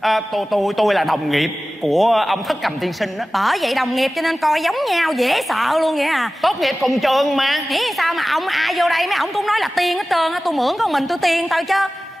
À, tôi tôi tôi là đồng nghiệp của ông thất cầm tiên sinh đó bởi vậy đồng nghiệp cho nên coi giống nhau dễ sợ luôn vậy à. Tốt nghiệp cùng trường mà. Nghĩ sao mà ông ai vô đây mấy ông cũng nói là tiên hết trơn á. Tôi mượn có mình tôi tiên thôi chứ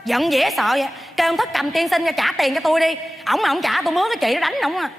giận dễ sợ vậy. Kêu ông thất cầm tiên sinh cho trả tiền cho tôi đi. Ổng mà ông trả tôi mướn cái chị nó đánh ổng à.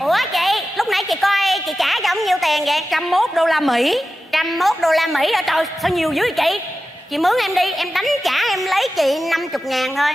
Ủa chị lúc nãy chị coi chị trả cho ông nhiêu tiền vậy? Trăm mốt đô la mỹ. Trăm mốt đô la Mỹ hả trời sao nhiều dữ vậy chị? Chị mướn em đi em đánh trả em lấy chị 50 ngàn thôi.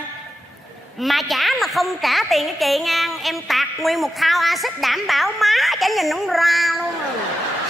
Mà trả mà không trả tiền cho chị nha Em tạt nguyên một thao axit đảm bảo má chả nhìn không ra luôn. À.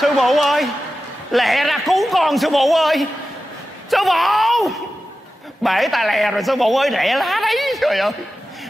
sư phụ ơi lẹ ra cứu con sư phụ ơi. Sư phụ bể ta lè rồi sư phụ ơi rẻ lá đấy. Trời ơi.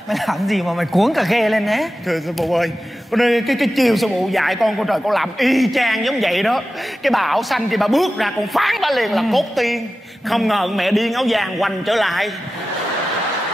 Mày làm gì mà mày cuống cả ghê lên thế? Thưa sư phụ ơi. Cái, cái, cái chiều sư phụ dạy con con trời con làm y chang giống vậy đó. Cái bà áo xanh thì bà bước ra con phán bà liền là cốt tiên. Không ngờ mẹ điên áo vàng hoành trở lại.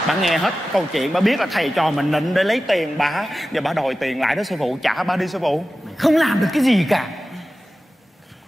Bà nghe hết câu chuyện bà biết là thầy trò mình nịnh để lấy tiền bà. Giờ bà đòi tiền lại đó sư phụ trả bà đi sư phụ Không làm được cái gì cả.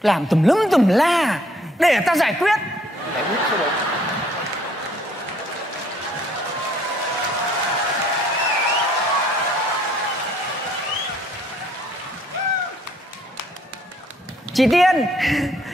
Làm tùm lum tùm la Để ta giải quyết. Giải quyết sư phụ Chị Tiên.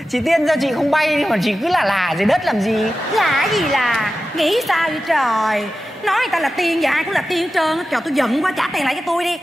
Chị Tiên ra chị không bay đi mà chị cứ là là dưới đất làm gì? Là gì là? Nghĩ sao vậy trời? Nói người ta là tiên và ai cũng là tiên trơn á. Trời tôi giận quá trả tiền lại cho tôi đi.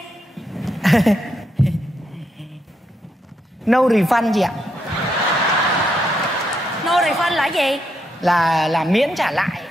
No refund chị ạ. No refund là gì? Là là miễn trả lại.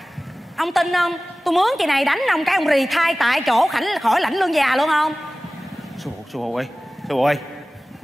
Ông tin không? Tôi mướn kỳ này đánh ông cái ông rì thai tại chỗ khảnh khỏi lãnh lương già luôn không? Sư phụ sư phụ ơi sư phụ ơi.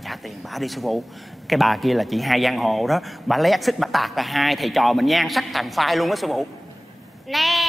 Trả tiền bà đi sư phụ cái bà kia là chị hai giang hồ đó. Bà lấy ác xích bà tạt cả hai thầy trò mình nhan sắc thành phai luôn á sư phụ. Nè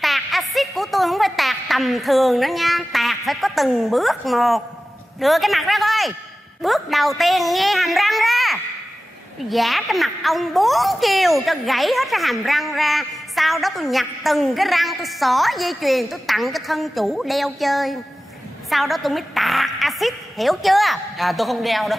Tạt axit của tôi không phải tạt tầm thường nữa nha. Tạt phải có từng bước một. Đưa cái mặt ra coi. Bước đầu tiên nghe hàm răng ra. Giả cái mặt ông bốn chiều cho gãy hết cái hàm răng ra. Sau đó tôi nhặt từng cái răng tôi xỏ dây chuyền tôi tặng cho thân chủ đeo chơi. Sau đó tôi mới tạt axit hiểu chưa? À tôi không đeo đâu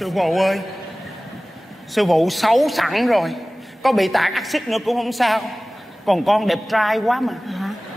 sư phụ ơi sư phụ xấu sẵn rồi. Có bị tạt ác xích nữa cũng không sao. Còn con đẹp trai quá mà.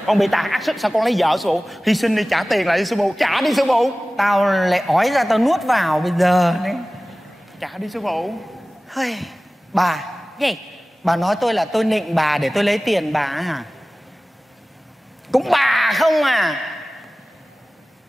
Con bị tạt ác xích sao con lấy vợ sư phụ? Hy sinh đi trả tiền lại đi sư phụ. Trả đi sư phụ. Tao lại ói ra tao nuốt vào bây giờ đấy. Trả đi sư phụ. Hơi. Bà. Gì? Bà nói tôi là tôi nịnh bà để tôi lấy tiền bà á hả? Cũng bà không à.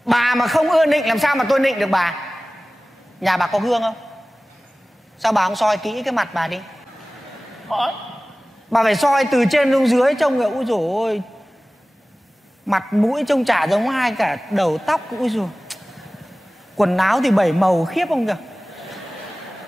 Bà mà không ưa nịnh làm sao mà tôi nịnh được bà Nhà bà có gương không? Sao bà không soi kỹ cái mặt bà đi? Bà phải soi từ trên xuống dưới trông Úi dồi ôi. Mặt mũi trông chả giống ai cả. Đầu tóc úi dồi. Quần áo thì bảy màu khiếp không kìa.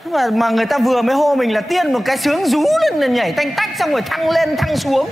Mà, mà người ta vừa mới hô mình là tiên một cái sướng rú lên là nhảy tanh tách xong rồi thăng lên thăng xuống.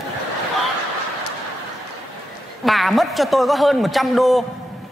Bà mất cho tôi có hơn 100 đô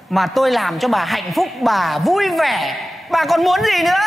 mà tôi làm cho bà hạnh phúc bà vui vẻ bà còn muốn gì nữa?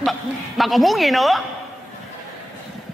Bà, bà còn muốn gì nữa?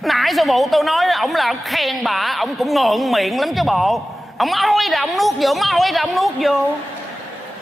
Nãy sư phụ tôi nói ổng là ổng khen bà ổng cũng ngượng miệng lắm chứ bộ. Ổng ôi rồi ổng nuốt vô ổng ôi rồi ổng nuốt vô.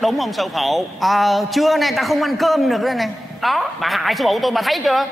Đúng không sư phụ? Ờ trưa nay ta không ăn cơm được đây này. Đó bà hại sư phụ tôi bà thấy chưa?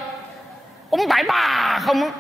Cũng tại bà không á.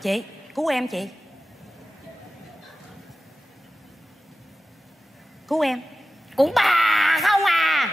Chị cứu em chị. Cứu em Của bà không à.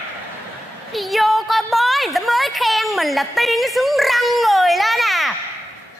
Đi vô coi bói người ta mới khen mình là tiên sướng răng người lên à.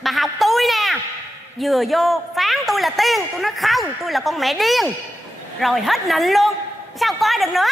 Bà học tôi nè. Vừa vô phán tôi là tiên Tôi nói không tôi là con mẹ điên. Rồi hết nịnh luôn. Sao coi được nữa?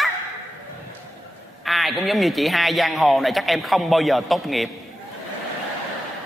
Ai cũng giống như chị hai giang hồ này chắc em không bao giờ tốt nghiệp.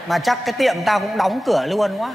Mà chắc cái tiệm tao cũng đóng cửa luôn quá.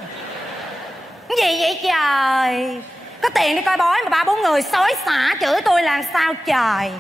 Cái gì vậy trời Có tiền đi coi bói mà ba bốn người xối xả chửi tôi là sao trời.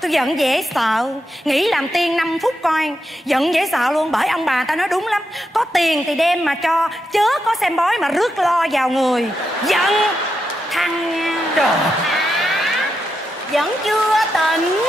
Tôi giận dễ sợ Nghĩ làm tiên 5 phút coi. Giận dễ sợ luôn bởi ông bà ta nói đúng lắm. Có tiền thì đem mà cho Chớ có xem bói mà rước lo vào người. Giận Thằng trời. Vẫn chưa tỉnh